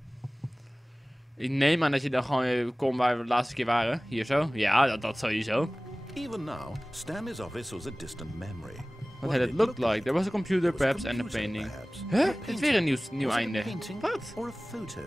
Ik neem aan dat je dan gewoon weer komt waar we de laatste keer waren. Hier zo. Ja, dat, dat sowieso. Even now, Stanley's office was a distant memory. What had it looked like? There was a computer perhaps and a painting. Huh? Dit weer een nieuw, nieuw einde. Wat? Or a photo.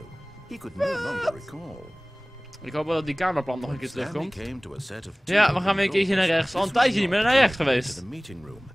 He could no longer recall. Ik hoop wel dat die kamerplan nog een keer terugkomt. Ja, we gaan weer een keertje naar rechts. Al een tijdje niet meer naar rechts geweest.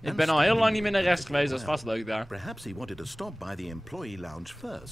Ik ben al heel lang niet meer naar rechts geweest, dat is vast leuk daar.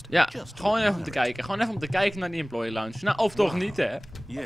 Ja, gewoon even om te kijken. Gewoon even om te kijken naar die employee lounge. Nou, of toch niet, hè?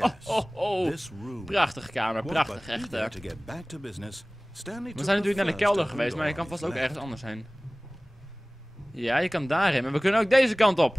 Oh, oh, oh. Prachtige kamer, prachtig, echt. We zijn natuurlijk naar de kelder geweest, maar je kan vast ook ergens anders heen. Ja, je kan daarheen, maar we kunnen ook deze kant op.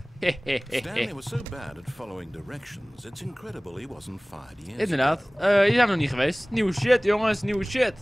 Stanley was so bad at following directions, it's incredible he wasn't fired years Inderdaad. Eh, hier zijn we nog niet geweest. Nieuwe shit, jongens, nieuwe shit.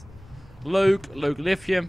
Leuk, leuk liftje.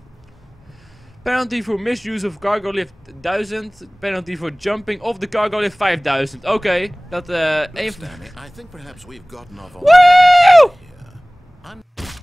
Penalty voor misuse of cargo lift 1000. Penalty voor jumping of the cargo lift 5000. Oké, dat eh off on Woo!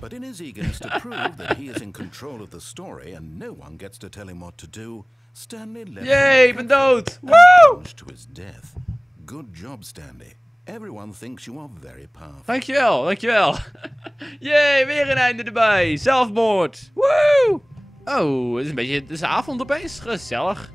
but in his eagerness to prove that he is in control of the story and no one gets to tell him what to do, Stanley left Yay, ik ben dood. Woo! to his death. Good job, Stanley. Everyone thinks you are very powerful. Dankjewel, dankjewel. Yay, weer een einde erbij. Zelfmoord. Woe! Oh, het is een beetje, het is avond opeens. Gezellig.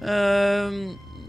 Ehm,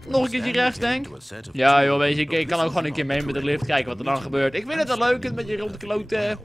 nog een keertje rechts, denk Ja joh, weet je, ik, kan ook gewoon een keer mee met de lift, kijken wat er dan gebeurt. Ik vind het wel leuk, een beetje rond de kloten.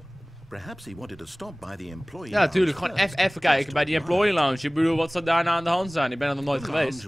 Perhaps he wanted to stop by the employee Ja, natuurlijk. Gewoon even kijken bij die employee lounge. Ik bedoel, wat zou daarna aan de hand zijn? Ik ben er nog nooit geweest.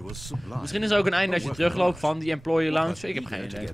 Misschien is er ook een einde als je terugloopt van die employee lounge. Ik heb geen idee.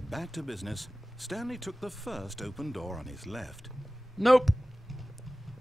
Stanley took the first open door on his left. Nope.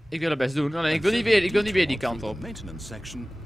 Ik wil het best doen. Alleen ik wil niet weer, ik wil niet weer die kant op.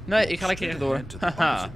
Nee, ik ga lekker rechtdoor. Haha.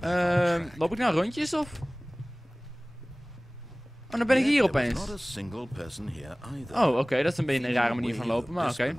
Ehm, loop ik nou rondjes of? Oh, dan ben ik hier opeens. Oh, oké, dat is een beetje een rare manier van lopen, maar oké.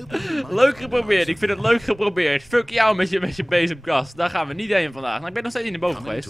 Leuk geprobeerd, ik vind het leuk geprobeerd. Fuck jou met je, met je bezemkast. Daar gaan we niet heen vandaag. Nou, ik ben nog steeds niet naar boven geweest.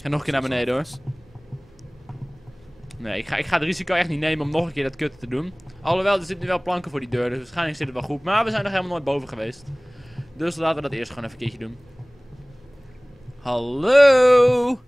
Ga nog een keer naar beneden, hoor. Nee, ik ga, ik ga het risico echt niet nemen om nog een keer dat kut te doen. Alhoewel, er zitten nu wel planken voor die deur, dus waarschijnlijk zit het wel goed. Maar we zijn nog helemaal nooit boven geweest. Dus laten we dat eerst gewoon even een keertje doen. Hallo?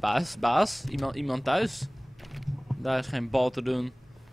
Baas, baas? Iemand, iemand thuis? Daar is geen bal te doen.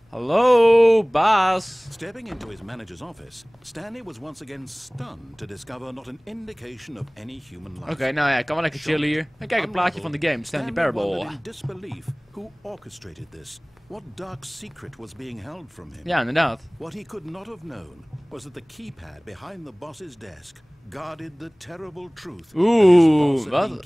Hallo, boss. Stepping into his manager's office, Stanley was once again stunned to discover not an indication of any human life. Oké, nou ja, kan wel lekker chillen hier. En kijk, een plaatje van de game, Stanley Parable. in disbelief who orchestrated this. What dark secret was being held from him? Ja, inderdaad. What he could not have known was that the keypad behind the boss's desk guarded the terrible truth. that his Oeh, boss had been wat,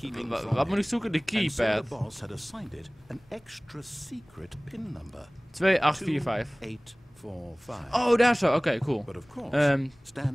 keeping wa- from wat moet ik zoeken? De so keypad. the boss had assigned it an extra secret pin number. 2845. 2845. Oh, daar zo. Oké, cool. Possibly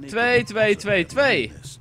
twee, have twee. known this.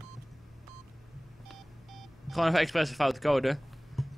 Gewoon even expres een foute code.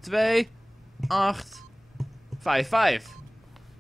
2, 8, 5, 5.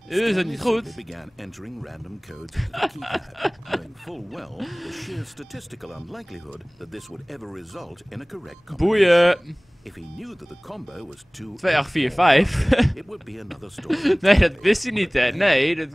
Is het niet goed? Stanley began entering random codes into the keypad, knowing full well the sheer statistical unlikelihood that this would ever result in a correct combination. Boeien. If he knew that the combo was 2 2, 8, 4, 5. it would be another story. nee, dat wist hij niet, hè. Nee, dat...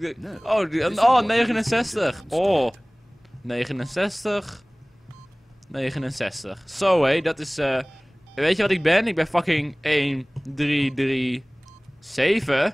Oh, die- oh what he was 69. going to Oh. demonstrate. 69. 69. Zo, hé. Dat is, eh... Weet je wat ik ben? Ik ben fucking 1, 3, 3, 7.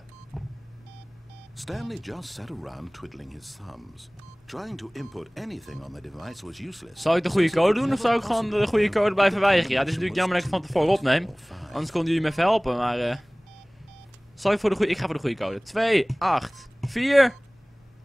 Stanley just sat around twiddling his thumbs. Trying to input anything on the device was useless. Zal ik de goede code doen of zou ik gewoon de goede code blijven weigeren? Ja, het is natuurlijk jammer dat ik van tevoren opneem. 2 or 5. Anders konden jullie me even helpen, maar eh Zal ik voor de goede... Ik ga voor de goede code. 2, 8, 4.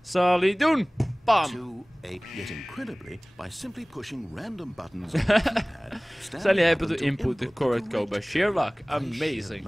Zal hij doen. Bam. Yet incredibly, by simply pushing random buttons on the keypad, Stanley able to input the correct code by sheer luck. Amazing.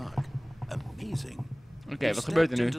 Amazing. Oké, wat gebeurt er nu?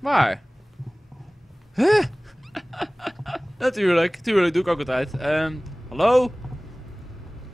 Waar? Huh? Natuurlijk, tuurlijk, doe ik ook altijd. Ehm, hallo?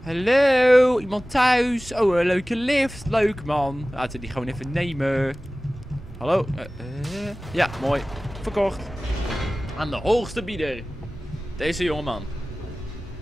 Hallo? Iemand thuis? Oh, een leuke lift. Leuk man. Laten we die gewoon even nemen. Hallo? Eh, eh, ja, mooi. Verkocht. Aan de hoogste bieder. Deze jongeman.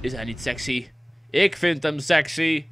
Is hij niet sexy? Ik vind hem sexy.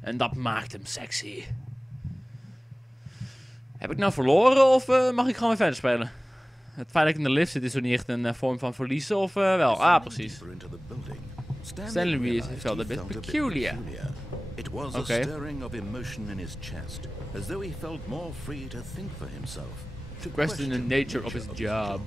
En dat maakt hem sexy. Heb ik nou verloren of eh, mag ik gewoon weer verder spelen? Het feit dat ik in de lift zit is er niet echt een eh, vorm van verliezen of eh, wel? Ah, precies. Stanley, he a bit felt peculiar. It was Okay. a stirring of emotion in his chest, as though he felt more free to think for himself. To Question the nature of his job.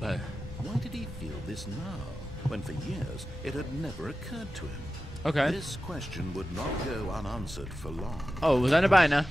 Why did he feel this now, when for years it had never occurred to him? Oké. This question would not go unanswered for long. Oh, we zijn er bijna.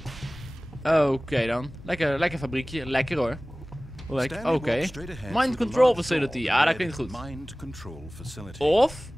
Oké dan. Lekker, lekker fabriekje. Lekker hoor. Stanley Oké. Mind control facility. Ja, dat klinkt goed. Of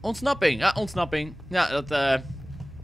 ontsnapping. Ja, ontsnapping. Ja, dat eh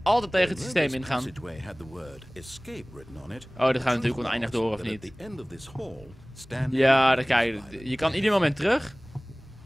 altijd tegen het systeem ingaan. Oh, dat gaat natuurlijk oneindig door, of niet? Ja, be kijk je. Je kan ieder moment terug.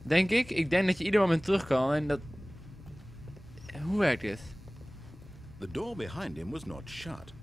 Denk ik. Ik denk dat je ieder moment terug kan. En dat. Hoe werkt dit? The door behind him was not shut.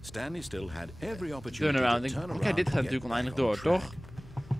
Stanley still had every opportunity Turnaround. Ik- dit gaat natuurlijk oneindig door, toch?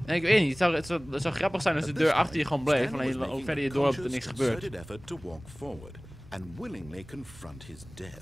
En ik weet niet, het zou, het, zou, het zou grappig zijn als de deur achter je gewoon bleef. Alleen hoe verder je a doorloopt er niks gebeurt.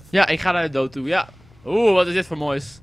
Ja, ik ga naar de dood toe, ja. Oeh, wat is dit voor moois.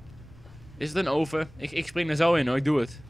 Is het een oven? Ik, ik spring er zo in hoor, ik doe het.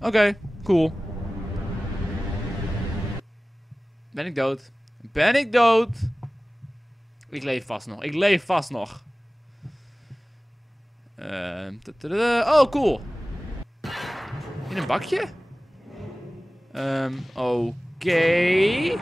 Oké, cool. Ben ik dood? Ben ik dood? Ik leef vast nog, ik leef vast nog. Tadada. oh, cool. In een bakje? Ehm, oké.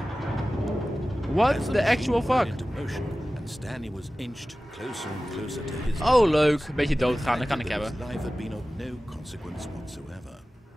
What the actual fuck? into motion and and Stanley was inched closer and closer to his Oh, leuk. Een beetje doodgaan, dat kan ik hebben.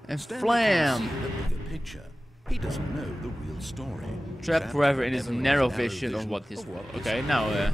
His. En flam. see the bigger picture. He doesn't know the real story. Trapped forever in his narrow vision of what this world. Oké, nou, eh...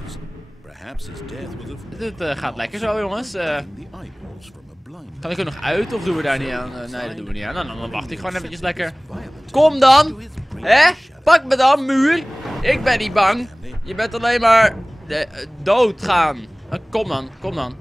his death was of Dit eh, gaat lekker zo, jongens. Eh, the eyeballs from a blind kan ik er nog uit of doen we daar niet aan? Eh, nee, dat doen we niet aan. Nou, dan, dan wacht ik gewoon eventjes lekker. Kom dan! Hè? Pak me dan, muur! Ik ben niet bang! Je bent alleen maar... De, doodgaan. Kom dan, kom dan.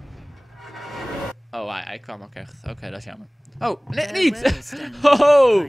Oh, hij, hij kwam ook echt. Oké, dat is jammer. Oh, nee, niet! Ho!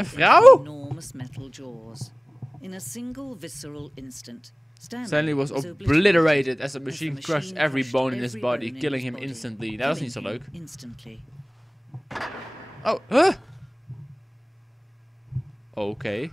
Een vrouw? Enormous metal jaws. In a single visceral instant, Stanley, Stanley was obliterated as a machine crushed every bone in his body, killing him instantly. Dat is niet zo Killing leuk. him Instantly. Oh, huh? Oké.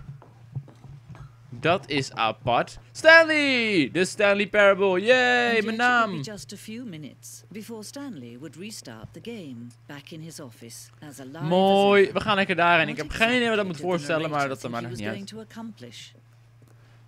Dat is apart. Stanley! De Stanley Parable. Yay, And mijn naam. just a few minutes before Stanley would restart the game back in his office as alive Mooi. We gaan lekker daarheen. Ik heb geen idee wat dat moet the voorstellen, maar dat maakt nog niet uit.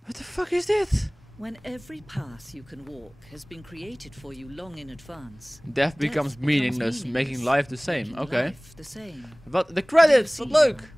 What the fuck is dit? When every path you can walk has been created for you long in advance. Death becomes death meaningless, becomes making life the same. Oké. the same. Wat? De credits, wat leuk.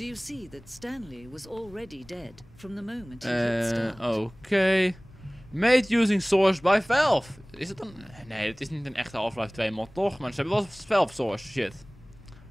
Do you see that Stanley was already dead from the moment he start? oké. Made using source by Valve. Is het dan? Nee, het is niet een echte Half-Life 2 mod toch? Maar ze hebben wel Valve source, shit.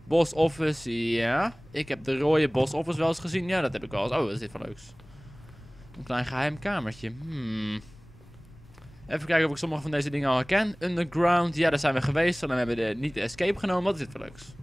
Boss Office, ja. Ik heb de rode Boss Office wel eens gezien. Ja, dat heb ik wel eens. Oh, wat is dit voor leuks? Een klein geheim kamertje. Hmm. Even kijken of ik sommige van deze dingen al herken. Underground, ja, daar zijn we geweest. Dan hebben we de, niet de escape genomen. Wat is dit voor leuks?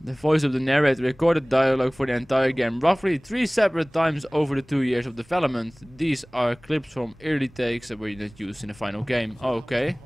The voice of the narrator recorded dialogue for the entire game roughly three separate times over the two years of development. These are clips from early takes that were not used in the final game. Oh, oké.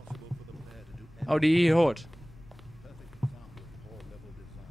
Oh, die hier hoort.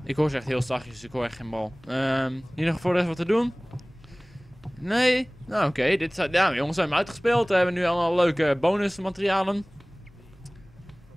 Ik hoor ze echt heel zachtjes, dus ik hoor echt geen bal. Ehm hier nog voor de wat te doen? Nee? Nou, oké. Dit zijn, ja, jongens, we hebben hem uitgespeeld. We hebben nu allemaal leuke bonusmaterialen.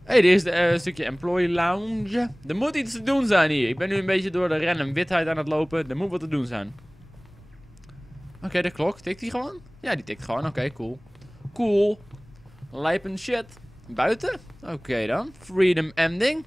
Hey, dit is een eh, stukje Employee Lounge. Er moet iets te doen zijn hier. Ik ben nu een beetje door de random witheid aan het lopen. Er moet wat te doen zijn. Oké, de klok. Tikt die gewoon? Ja, die tikt gewoon. Oké, cool. Cool. Lijpen shit. Buiten? Oké dan. Freedom Ending.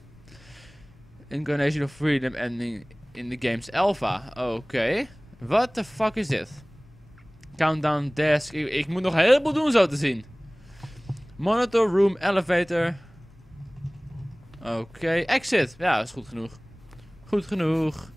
Incarnation of Freedom Ending in the game's alpha. Oké. What the fuck is dit? Countdown desk. Ik, ik moet nog een heleboel doen zo te zien. Monitor room elevator. Oké, exit. Ja, dat is goed genoeg. Goed genoeg.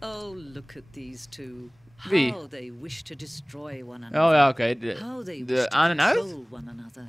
Oh, look at these two. Wie? How they wish to destroy one another. Oh ja, oké. de- they de to aan en uit? control one another.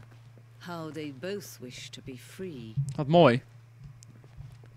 How they both wish to be free. Wat mooi.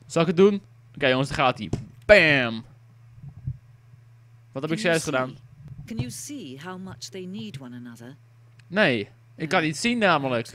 Zal ik het doen? Oké jongens, daar gaat hij. Bam! Wat heb ik Can you zojuist gedaan? Can you see how much they need one another? Nee, ik kan niet zien namelijk.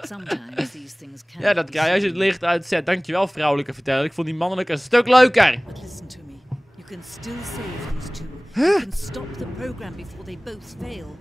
Perhaps not. Sometimes these things can Ja, dat als je het licht uitzet. Dankjewel vrouwelijke verteller. Ik vond die mannelijke een stuk leuker. But listen to me. You can still save these two. You can stop the program before they both fail.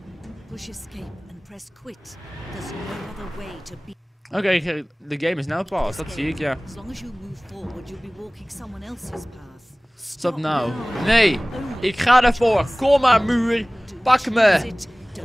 Push escape and press quit. There's no other way to be. Oké, ge- de game is now paused. Dat zie ik, ja. As long as you move forward, you'll be walking someone else's path. Stop now. Nee, ik ga ervoor. Kom maar, muur. Pak me.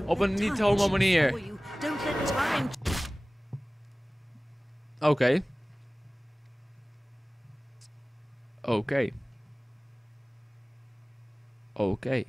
Op een niet-homo manier. for you. Don't let time Oké. Oké. Oké.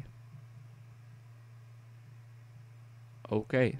Oké.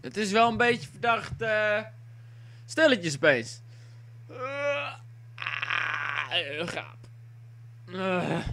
Het is wel een beetje verdacht eh stilletjes opeens. Eh, ah, eh, gaap. Eh.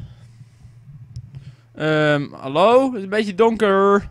Ehm, hallo? Het is een beetje donker.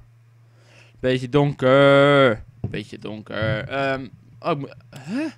Beetje donker. Beetje donker. Ehm, oh, huh?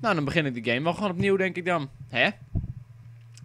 Nou, dan begin ik de game wel gewoon opnieuw, denk ik dan. Hè?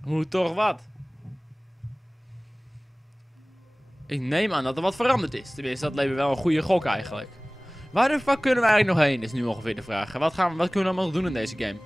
Hoe toch wat? Ik neem aan dat er wat veranderd is. Tenminste, dat me wel een goede gok eigenlijk. Waar de fuck kunnen we eigenlijk nog heen, is nu ongeveer de vraag. Wat, gaan we, wat kunnen we allemaal nog doen in deze game?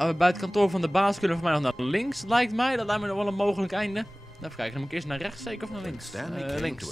Uh, bij het kantoor van de baas kunnen we voor mij nog naar links, lijkt mij. Dat lijkt me nog wel een mogelijk einde. Even kijken, dan moet ik eerst naar rechts zeker of naar links? Eh, links.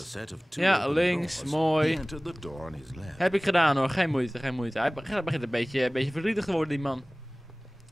Ja, links, mooi. Heb ik gedaan hoor, geen moeite, geen moeite. Hij begint, een, beetje, een beetje verdrietig te worden, die man.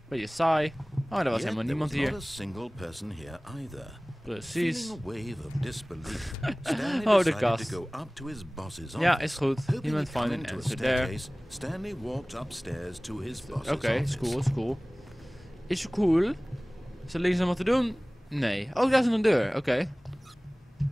Beetje saai. Oh, er was helemaal niemand hier. Precies. Oh, de kast. Ja, is goed. Hoping Iemand to find an answer there. Oké, is cool, is cool. Is cool. Is er links nog wat te doen? Nee. Oh, daar is een deur. Oké.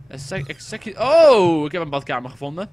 Execu- Oh, ik heb een badkamer gevonden.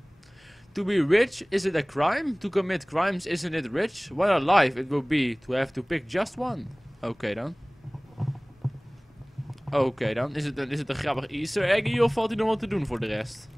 To be rich, is it a crime? To commit crimes, isn't it rich? What a life it will be to have to pick just one. Oké dan. Oké dan. Is het, een, is het een grappig easter egg of valt hij nog wat te doen voor de rest?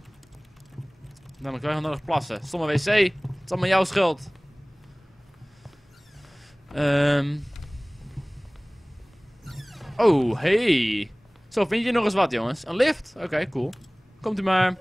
Nou, dan krijg je nog plassen. Stomme wc. Het is allemaal jouw schuld. Ehm. Oh, hey. Zo, vind je nog eens wat, jongens? Een lift? Oké, cool. Komt u maar.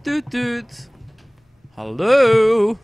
Tuut, tuut. Hallo.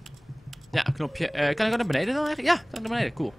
Ja, knopje. Eh, kan ik ook naar beneden dan eigenlijk? Ja, ik naar beneden. Cool.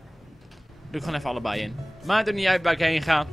Doe ik gewoon even allebei in. Maakt er niet uit waar ik heen ga.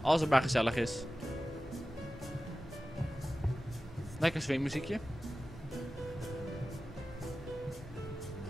Als het maar gezellig is. Lekker swingmuziekje.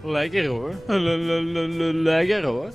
Lekker hoor. Lekker hoor.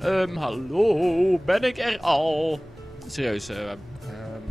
Ehm, hallo, ben ik er al? Serieus, eh, ehm,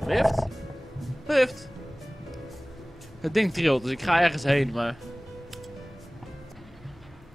lift? Lift? Het ding trilt, dus ik ga ergens heen, maar...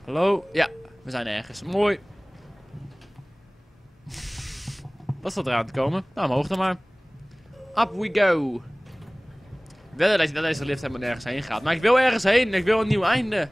Hallo? Ja, we zijn ergens. Mooi. Wat staat eraan te komen? Nou, omhoog dan maar. Up we go. Wel dat dat deze lift helemaal nergens heen gaat. Maar ik wil ergens heen. Ik wil een nieuw einde.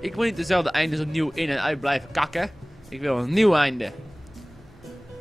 Ik wil niet dezelfde eindes opnieuw in en uit blijven kakken. Ik wil een nieuw einde.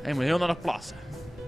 En ik moet heel naar de plassen.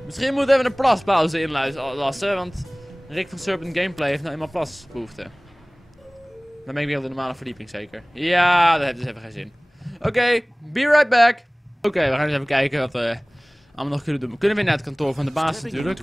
Misschien moet even een plaspauze inlassen, want Rick van Serpent Gameplay heeft nou eenmaal plasbehoefte. Dan ben ik weer op de normale verdieping zeker. Ja, dat heeft dus even geen zin. Oké, be right back. Oké, we gaan eens even kijken wat we allemaal nog kunnen doen. We kunnen weer naar het kantoor van de baas natuurlijk.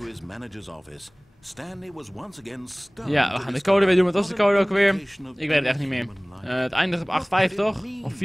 Ja, we gaan de code weer doen. Wat was de code ook weer? Ik weet het echt niet meer. Eh, het eindigt op What 8-5 did it toch? Of 4-5?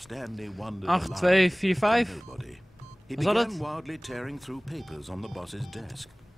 Stanley wondered 8, aloud 2, 4, 5? to nobody. He Was dat het?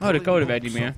Oh, de code weet niet meer.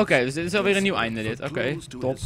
Oké, dus dit is alweer een nieuw einde dit. Oké, to top.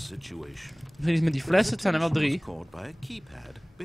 Misschien iets met die flessen, het zijn er wel drie.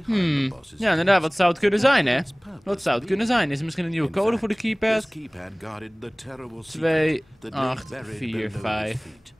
Hmm, ja inderdaad, wat zou het kunnen zijn hè? Wat zou het kunnen zijn? Is er misschien een nieuwe code voor de keypad? keypad guarded the terrible 2, secret that lay 8, buried 4, below his 5. feet.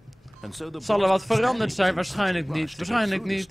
And so the Zal er wat veranderd zijn? Waarschijnlijk niet, waarschijnlijk niet.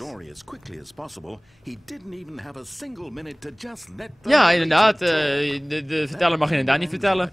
Ja, inderdaad. eh, de, de verteller mag inderdaad niet vertellen.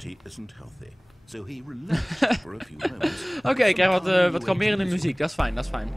Oké, ik krijg wat, calming wat kalmerende muziek. Dat is fijn, dat is fijn.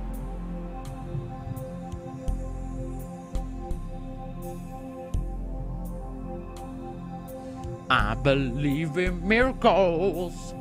I believe in miracles.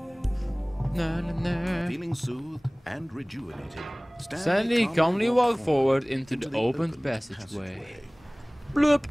Na, na, na. Feeling soothed and rejuvenated, Stanley calmly walked forward into the opened passageway. Blup.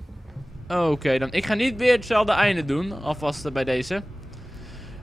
Oké, dan. Ik ga niet weer hetzelfde einde doen. Alvast bij deze.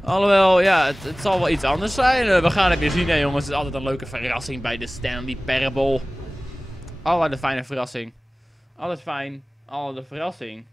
Alhoewel, ja, het, het zal wel iets anders zijn. Eh, we gaan het weer zien, hè, jongens. Het is altijd een leuke verrassing bij de Stanley Parable. Altijd een fijne verrassing. Altijd fijn. Altijd een verrassing.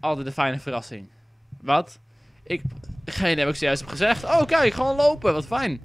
Altijd een fijne verrassing. Wat? Ik... Geen heb ik zojuist op gezegd. Oh, kijk, gewoon lopen. Wat fijn.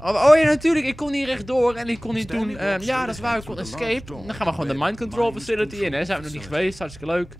Oh, oh ja, natuurlijk. Ik kon niet rechtdoor en ik kon niet doen... ehm, ja, dat is waar. Ik kon escape. Dan gaan we gewoon de mind control facility in, hè. Zijn we nog niet geweest. Hartstikke leuk.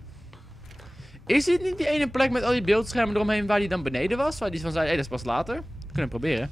Is dit niet die ene plek met al die beeldschermen eromheen waar die dan beneden was? Waar die van zei, hé, dat is pas later. We kunnen proberen.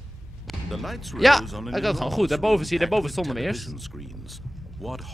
The lights Ja, had het gewoon goed. Daarboven zie je, daarboven stonden we eerst.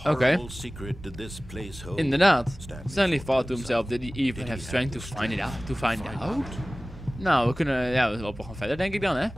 Oké. hold? Inderdaad. Stanley thought to himself, did he even have strength to find it out? To find out? Nou, we kunnen, ja, we lopen gewoon verder, denk ik dan, hè.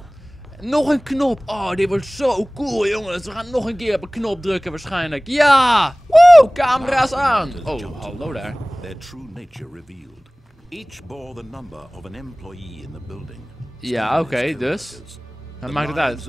Nog een knop. Oh, dit wordt zo cool, jongens. We gaan nog een keer op een knop drukken, waarschijnlijk. Ja! Woe! Camera's aan! Oh, hallo daar. Their true nature revealed. Each bore the number of an employee in the building. Ja, oké, dus. coworkers. Dan The maakt het uit.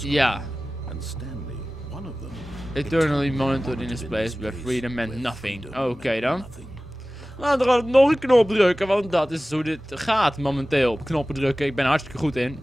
Ja. And Stanley, one of them. Eternally monitored in this place where freedom meant nothing. Oké dan. Laten we gewoon nog een knop drukken, want dat is hoe dit gaat momenteel. Op knoppen drukken, ik ben hartstikke goed in.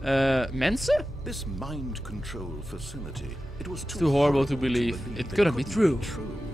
Eh, mensen? This mind control facility. It was too, too horrible to believe. It couldn't be true.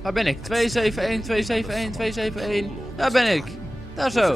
Waar ben ik? 271, 271, 271. Daar ben ik. Daar zo.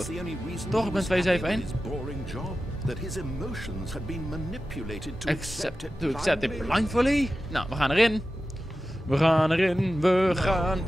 Toch, ik ben was happy 271. With his boring job? That his emotions had been manipulated to Accept, it to accept it blindly? blindfully. Nou, we gaan erin. We gaan erin, we gaan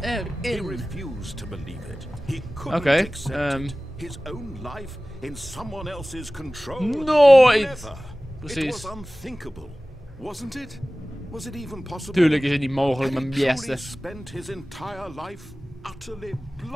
He refused to believe it. He couldn't Okay, accept um, it. His own life in someone else's control. Nooit. Never. Precies. It was unthinkable, wasn't it? Was it even possible? Tuurlijk is het niet mogelijk, mijn he beste. spent his entire life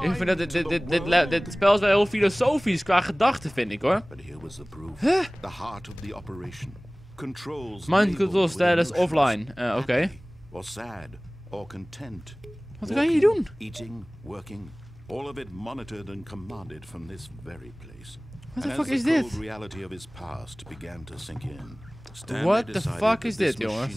Ik vind dat dit, dit, dit, dit, dit spel is wel heel filosofisch qua gedachten, vind ik hoor. But here was the proof. The heart of the operation. Controls. Mind control status offline. Eh, oké. Happy Or sad. Or content. Wat kan je doen? Eating, working, all of it monitored and commanded from this very place. What the fuck is the dit? reality of his past began to sink in. What the fuck is dit, jongens?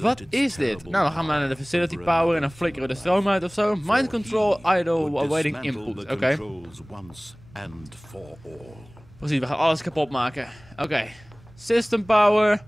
Wat is dit? Nou, dan gaan we naar de facility power en dan flikkeren we de stroom uit of zo. Mind control, idle, awaiting input. Oké. all. Precies, we gaan alles kapot maken. Oké. System power.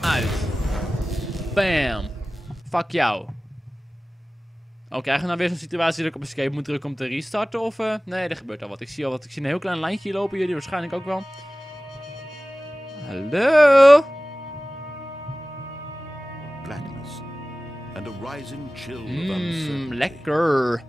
Uit. Bam. Fuck jou. Oh, krijgen we nou weer zo'n situatie dat ik op escape moet drukken om te restarten? Of, eh, nee, er gebeurt al wat. Ik zie al wat. Ik zie een heel klein lijntje hier lopen. Jullie waarschijnlijk ook wel. Hallo? Blackness and a rising chill of Mmm, uncertainty. lekker.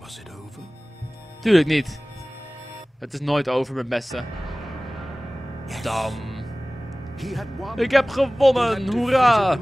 Was it over? Tuurlijk niet. Het is nooit over, mijn beste. Dam. Had won. Ik heb gewonnen, hoera!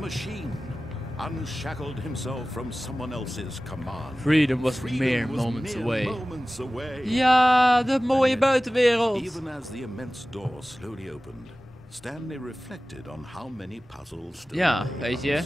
Unshackled himself from someone else's command. Freedom was Freedom mere was moments mere away. moments away. Ja, de mooie buitenwereld. Even as the immense door slowly opened, Stanley reflected on how many puzzles still Ja, weet je.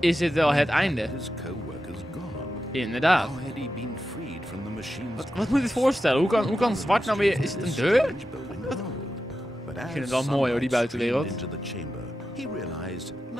Is dit wel het einde? Inderdaad. How had he been freed from the machine's Wat, wat moet je dit voorstellen? Hoe kan, hoe kan zwart nou weer... Is het een deur? Ik vind het wel mooi, hoor, die buitenwereld.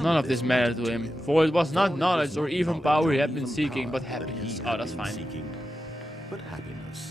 None of this mattered to him, for it was not knowledge or even power he had been seeking, but happiness. Oh, dat is fijn.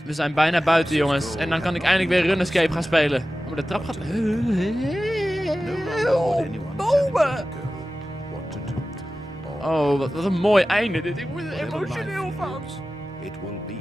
We zijn bijna buiten, jongens. En dan kan ik eindelijk weer Runescape gaan spelen. Oh, maar de trap gaat... Oh, wat, wat een mooi einde dit. Ik word er emotioneel van.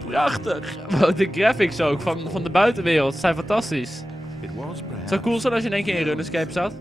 Prachtig. De graphics ook van, van de buitenwereld zijn fantastisch. Het zou cool zijn als je in één keer in Runescape zat.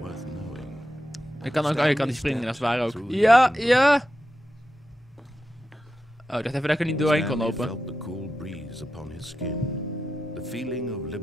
Je kan ook, oh, je kan die springen, dat is waar ook. Ja, ja. Oh, ik dacht even dat ik er niet doorheen kon lopen.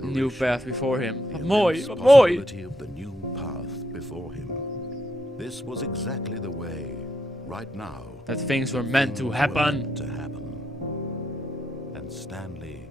New path before him. Wat mooi, wat mooi. This was exactly the way, right now, That things were meant to happen. to happen. And Stanley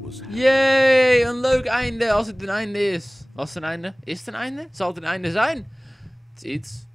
was happy. Yay, een leuk einde als het een einde is. Was het een einde? Is het een einde? Zal het een einde zijn? Het is iets.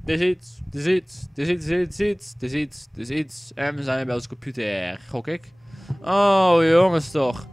Het is iets, het is iets, het is iets, het is iets, het is iets, het is iets. En we zijn bij onze computer, gok ik. Oh, jongens toch.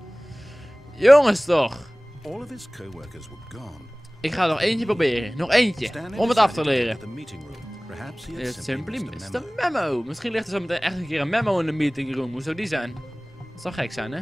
Jongens toch. All of his co-workers were gone. Ik ga nog eentje proberen. Nog eentje. Om het af te leren. get the meeting room. Perhaps he had It's simply missed a memo. Misschien ligt er zo meteen echt een keer een memo in de meeting room. Hoe zou die zijn? Dat zou gek zijn, hè?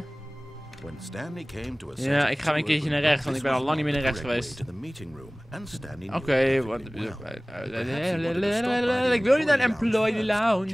Ja, ik ga weer een keertje naar rechts, want ik ben al lang niet meer naar rechts geweest. Oké, wat... well. Ik wil niet naar de employee lounge.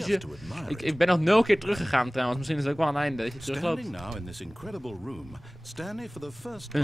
Ik, ik ben nog nul keer teruggegaan trouwens. Misschien is het ook wel het einde dat je terugloopt.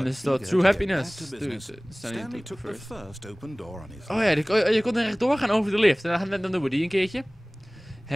It's the eager true happiness. Stanley took the first open door on his Oh ja, je kon er echt doorgaan over de lift. En gaan dan doen we die een keertje.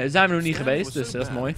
Zijn we nog niet geweest, dus dat is mooi.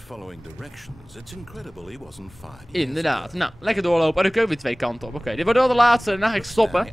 Inderdaad. Nou, lekker doorlopen. Oh, dan kun je weer twee kanten op. Oké, dit wordt wel de laatste. Daarna ga ik stoppen.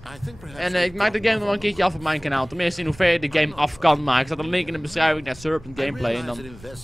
En eh, ik maak de game nog wel een keertje af op mijn kanaal. Tenminste, in hoeverre je de game af kan maken. Er staat een link in de beschrijving naar Serpent Gameplay. En dan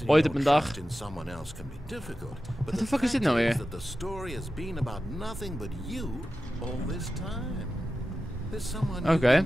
ooit op een dag. What the fuck is dit nou weer? You've Okay.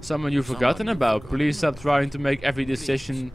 Someone you've forgotten about. Please stop trying to make every decision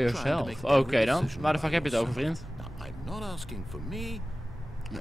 Yourself. Oké dan. Waar de fuck heb je het over, vriend? I'm asking for me.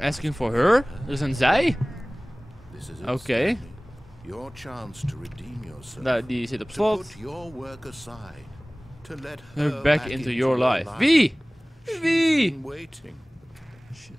Asking for her? Er is een zij? Oké. Yourself. Nou, die zit op slot. Her back into your life. Wie? Wie?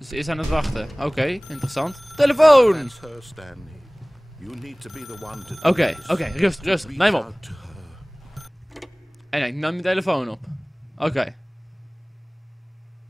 Ze is aan het wachten. Oké, interessant. Telefoon! Oké, this. oké, rustig. Reach Neem op. to. En ik neem mijn telefoon op. Oké.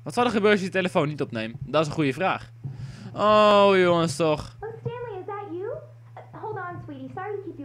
Wat zou er gebeuren als je je telefoon niet opneemt? Dat is een goede vraag. Oh, jongens toch. Oh, Stanley, is that you? Uh, hold on, sweetie.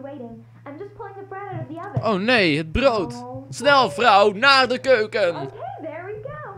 waiting. I'm just pulling the bread out of the oven. Oh nee, het brood. Oh. Snel vrouw, naar de keuken. Okay, there we go.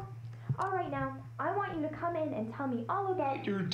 All right, now I want you to come in and tell me all about your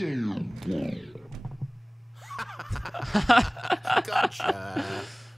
Gotcha.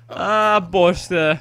Ah, borsten.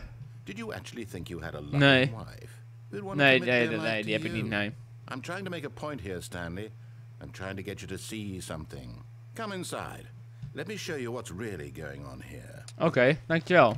Did you actually think you had a loving Nee. wife? Nee, nee, nee, nee, die heb ik niet, you? nee. I'm trying to make a point here, Stanley. I'm trying to get you to see something. Come inside. Let me show you what's really going on here. Oké, dankjewel.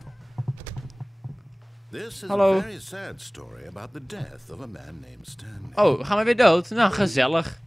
This is Hallo. a very sad story about the death of a man named Stanley. Oh, gaan we weer dood? Nou, gezellig.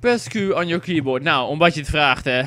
Press Q on your keyboard. Nou, omdat je het vraagt, hè.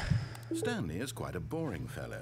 Stanley is quite a boring fellow.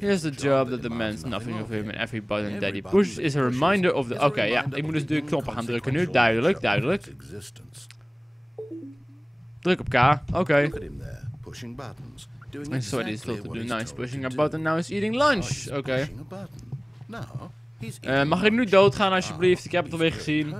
He Here's the job that demands nothing of him and every button that he pushes is a reminder of the... is Oké, ja, ik moet dus de knoppen gaan drukken nu. Duidelijk, duidelijk. Druk op K. Oké. Look at him there, pushing buttons, doing I saw what he's exactly told to what do. he's Now he's pushing a button, now he's eating Oh, lunch. Oké. Eh, eating mag ik nu doodgaan alsjeblieft? Ik heb het alweer gezien.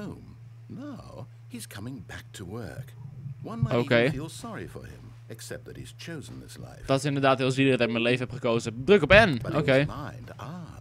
Oké. even except that he's chosen this life. Dat is inderdaad heel zielig dat ik mijn leven heb gekozen. Druk op N. Oké. mind, ah,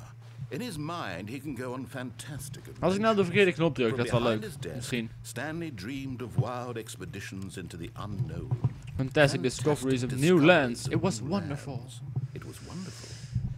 in his mind, he can go on fantastic Als ik nou de verkeerde knop druk, dat is wel leuk. Misschien. Stanley dreamed of wild expeditions into the unknown. Fantastic discoveries of new lands. It was wonderful. It was wonderful.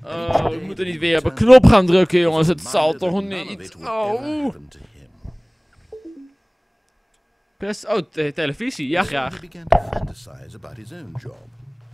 Oh, we moeten niet weer op een knop gaan drukken, jongens. Het zal toch niet. Oh. Press. Oh, te- televisie. Ja, graag.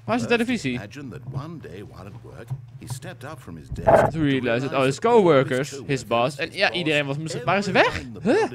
Waar is de televisie? imagined that one day while at work, he stepped up from his desk To realize that all his coworkers, his boss, en ja, iedereen was waren ze weg? Huh?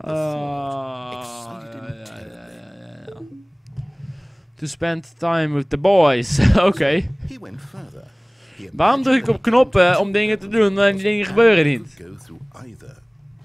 Ah, him ja, ja, ja. To spend time with the boys. Oké. He Waarom druk ik op knoppen om dingen te doen en die dingen gebeuren niet?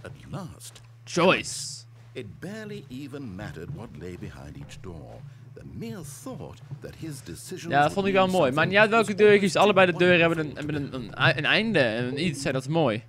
At last, Choice. it barely even mattered what lay behind each door. The mere thought that his decisions Ja, dat vond ik wel mooi. Maar niet uit welke deur je kiest. Allebei de deuren hebben een, hebben een, een, een einde en iets. En dat is mooi.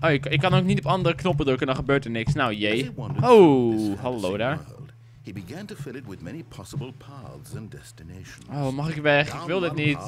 Oh, ik, ik kan ook niet op andere knoppen drukken, dan gebeurt er niks. Nou, jee. Oh, hallo daar. He began to fill it with many possible paths and destinations. Oh, mag ik weg? Ik wil dit niet.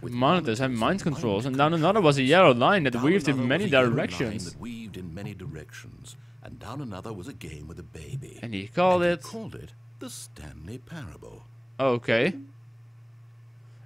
Path lay an enormous round room with Monitors and mind controls. And down another was a yellow line that weaved in many was a yellow line directions. that weaved in many directions. And down another was a game with a baby. And he called And it... He called it the Stanley Parable. Oké.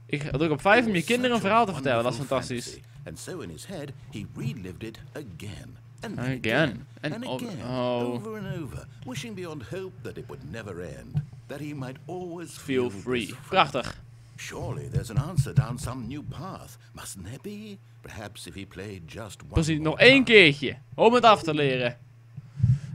Ik druk op 5 om je kinderen een verhaal te vertellen. Dat is fantastisch. And so in his head, he relived it again. And Again. again. And And, again. oh. Over and over. Wishing beyond hope that it would never end. That he might always Feel free. Prachtig. Surely there's an answer down some new path. Mustn't there be? Perhaps if he played just one Precies, nog één time. keertje. Om het af te leren.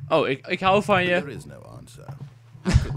Oh, ik, ik hou van But there je. is no answer.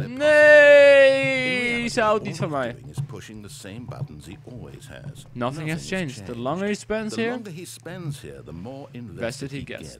Nee, ze houdt niet van mij. doing is pushing the same buttons he always has. Nothing has changed. The longer he spends here, longer he spends here, the more invested he gets,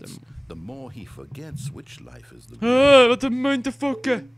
the more he forgets which life is the. Ah, wat een munt fokken.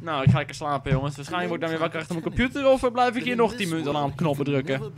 Nou, ik ga lekker slapen, jongens. Waarschijnlijk word ik dan weer wakker achter mijn computer of blijf ik hier nog 10 minuten aan op knoppen drukken.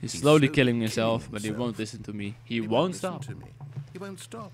He's slowly killing himself, but he won't listen to me. He won't stop. He won't stop.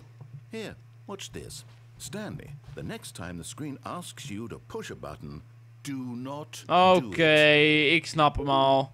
Here, watch this. Stanley, the next time the screen asks you to push a button, do not Oké, ik snap hem al.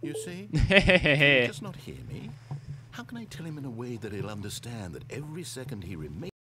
You see? He does not hear me. How can I tell him in a way that he'll understand that every second he remains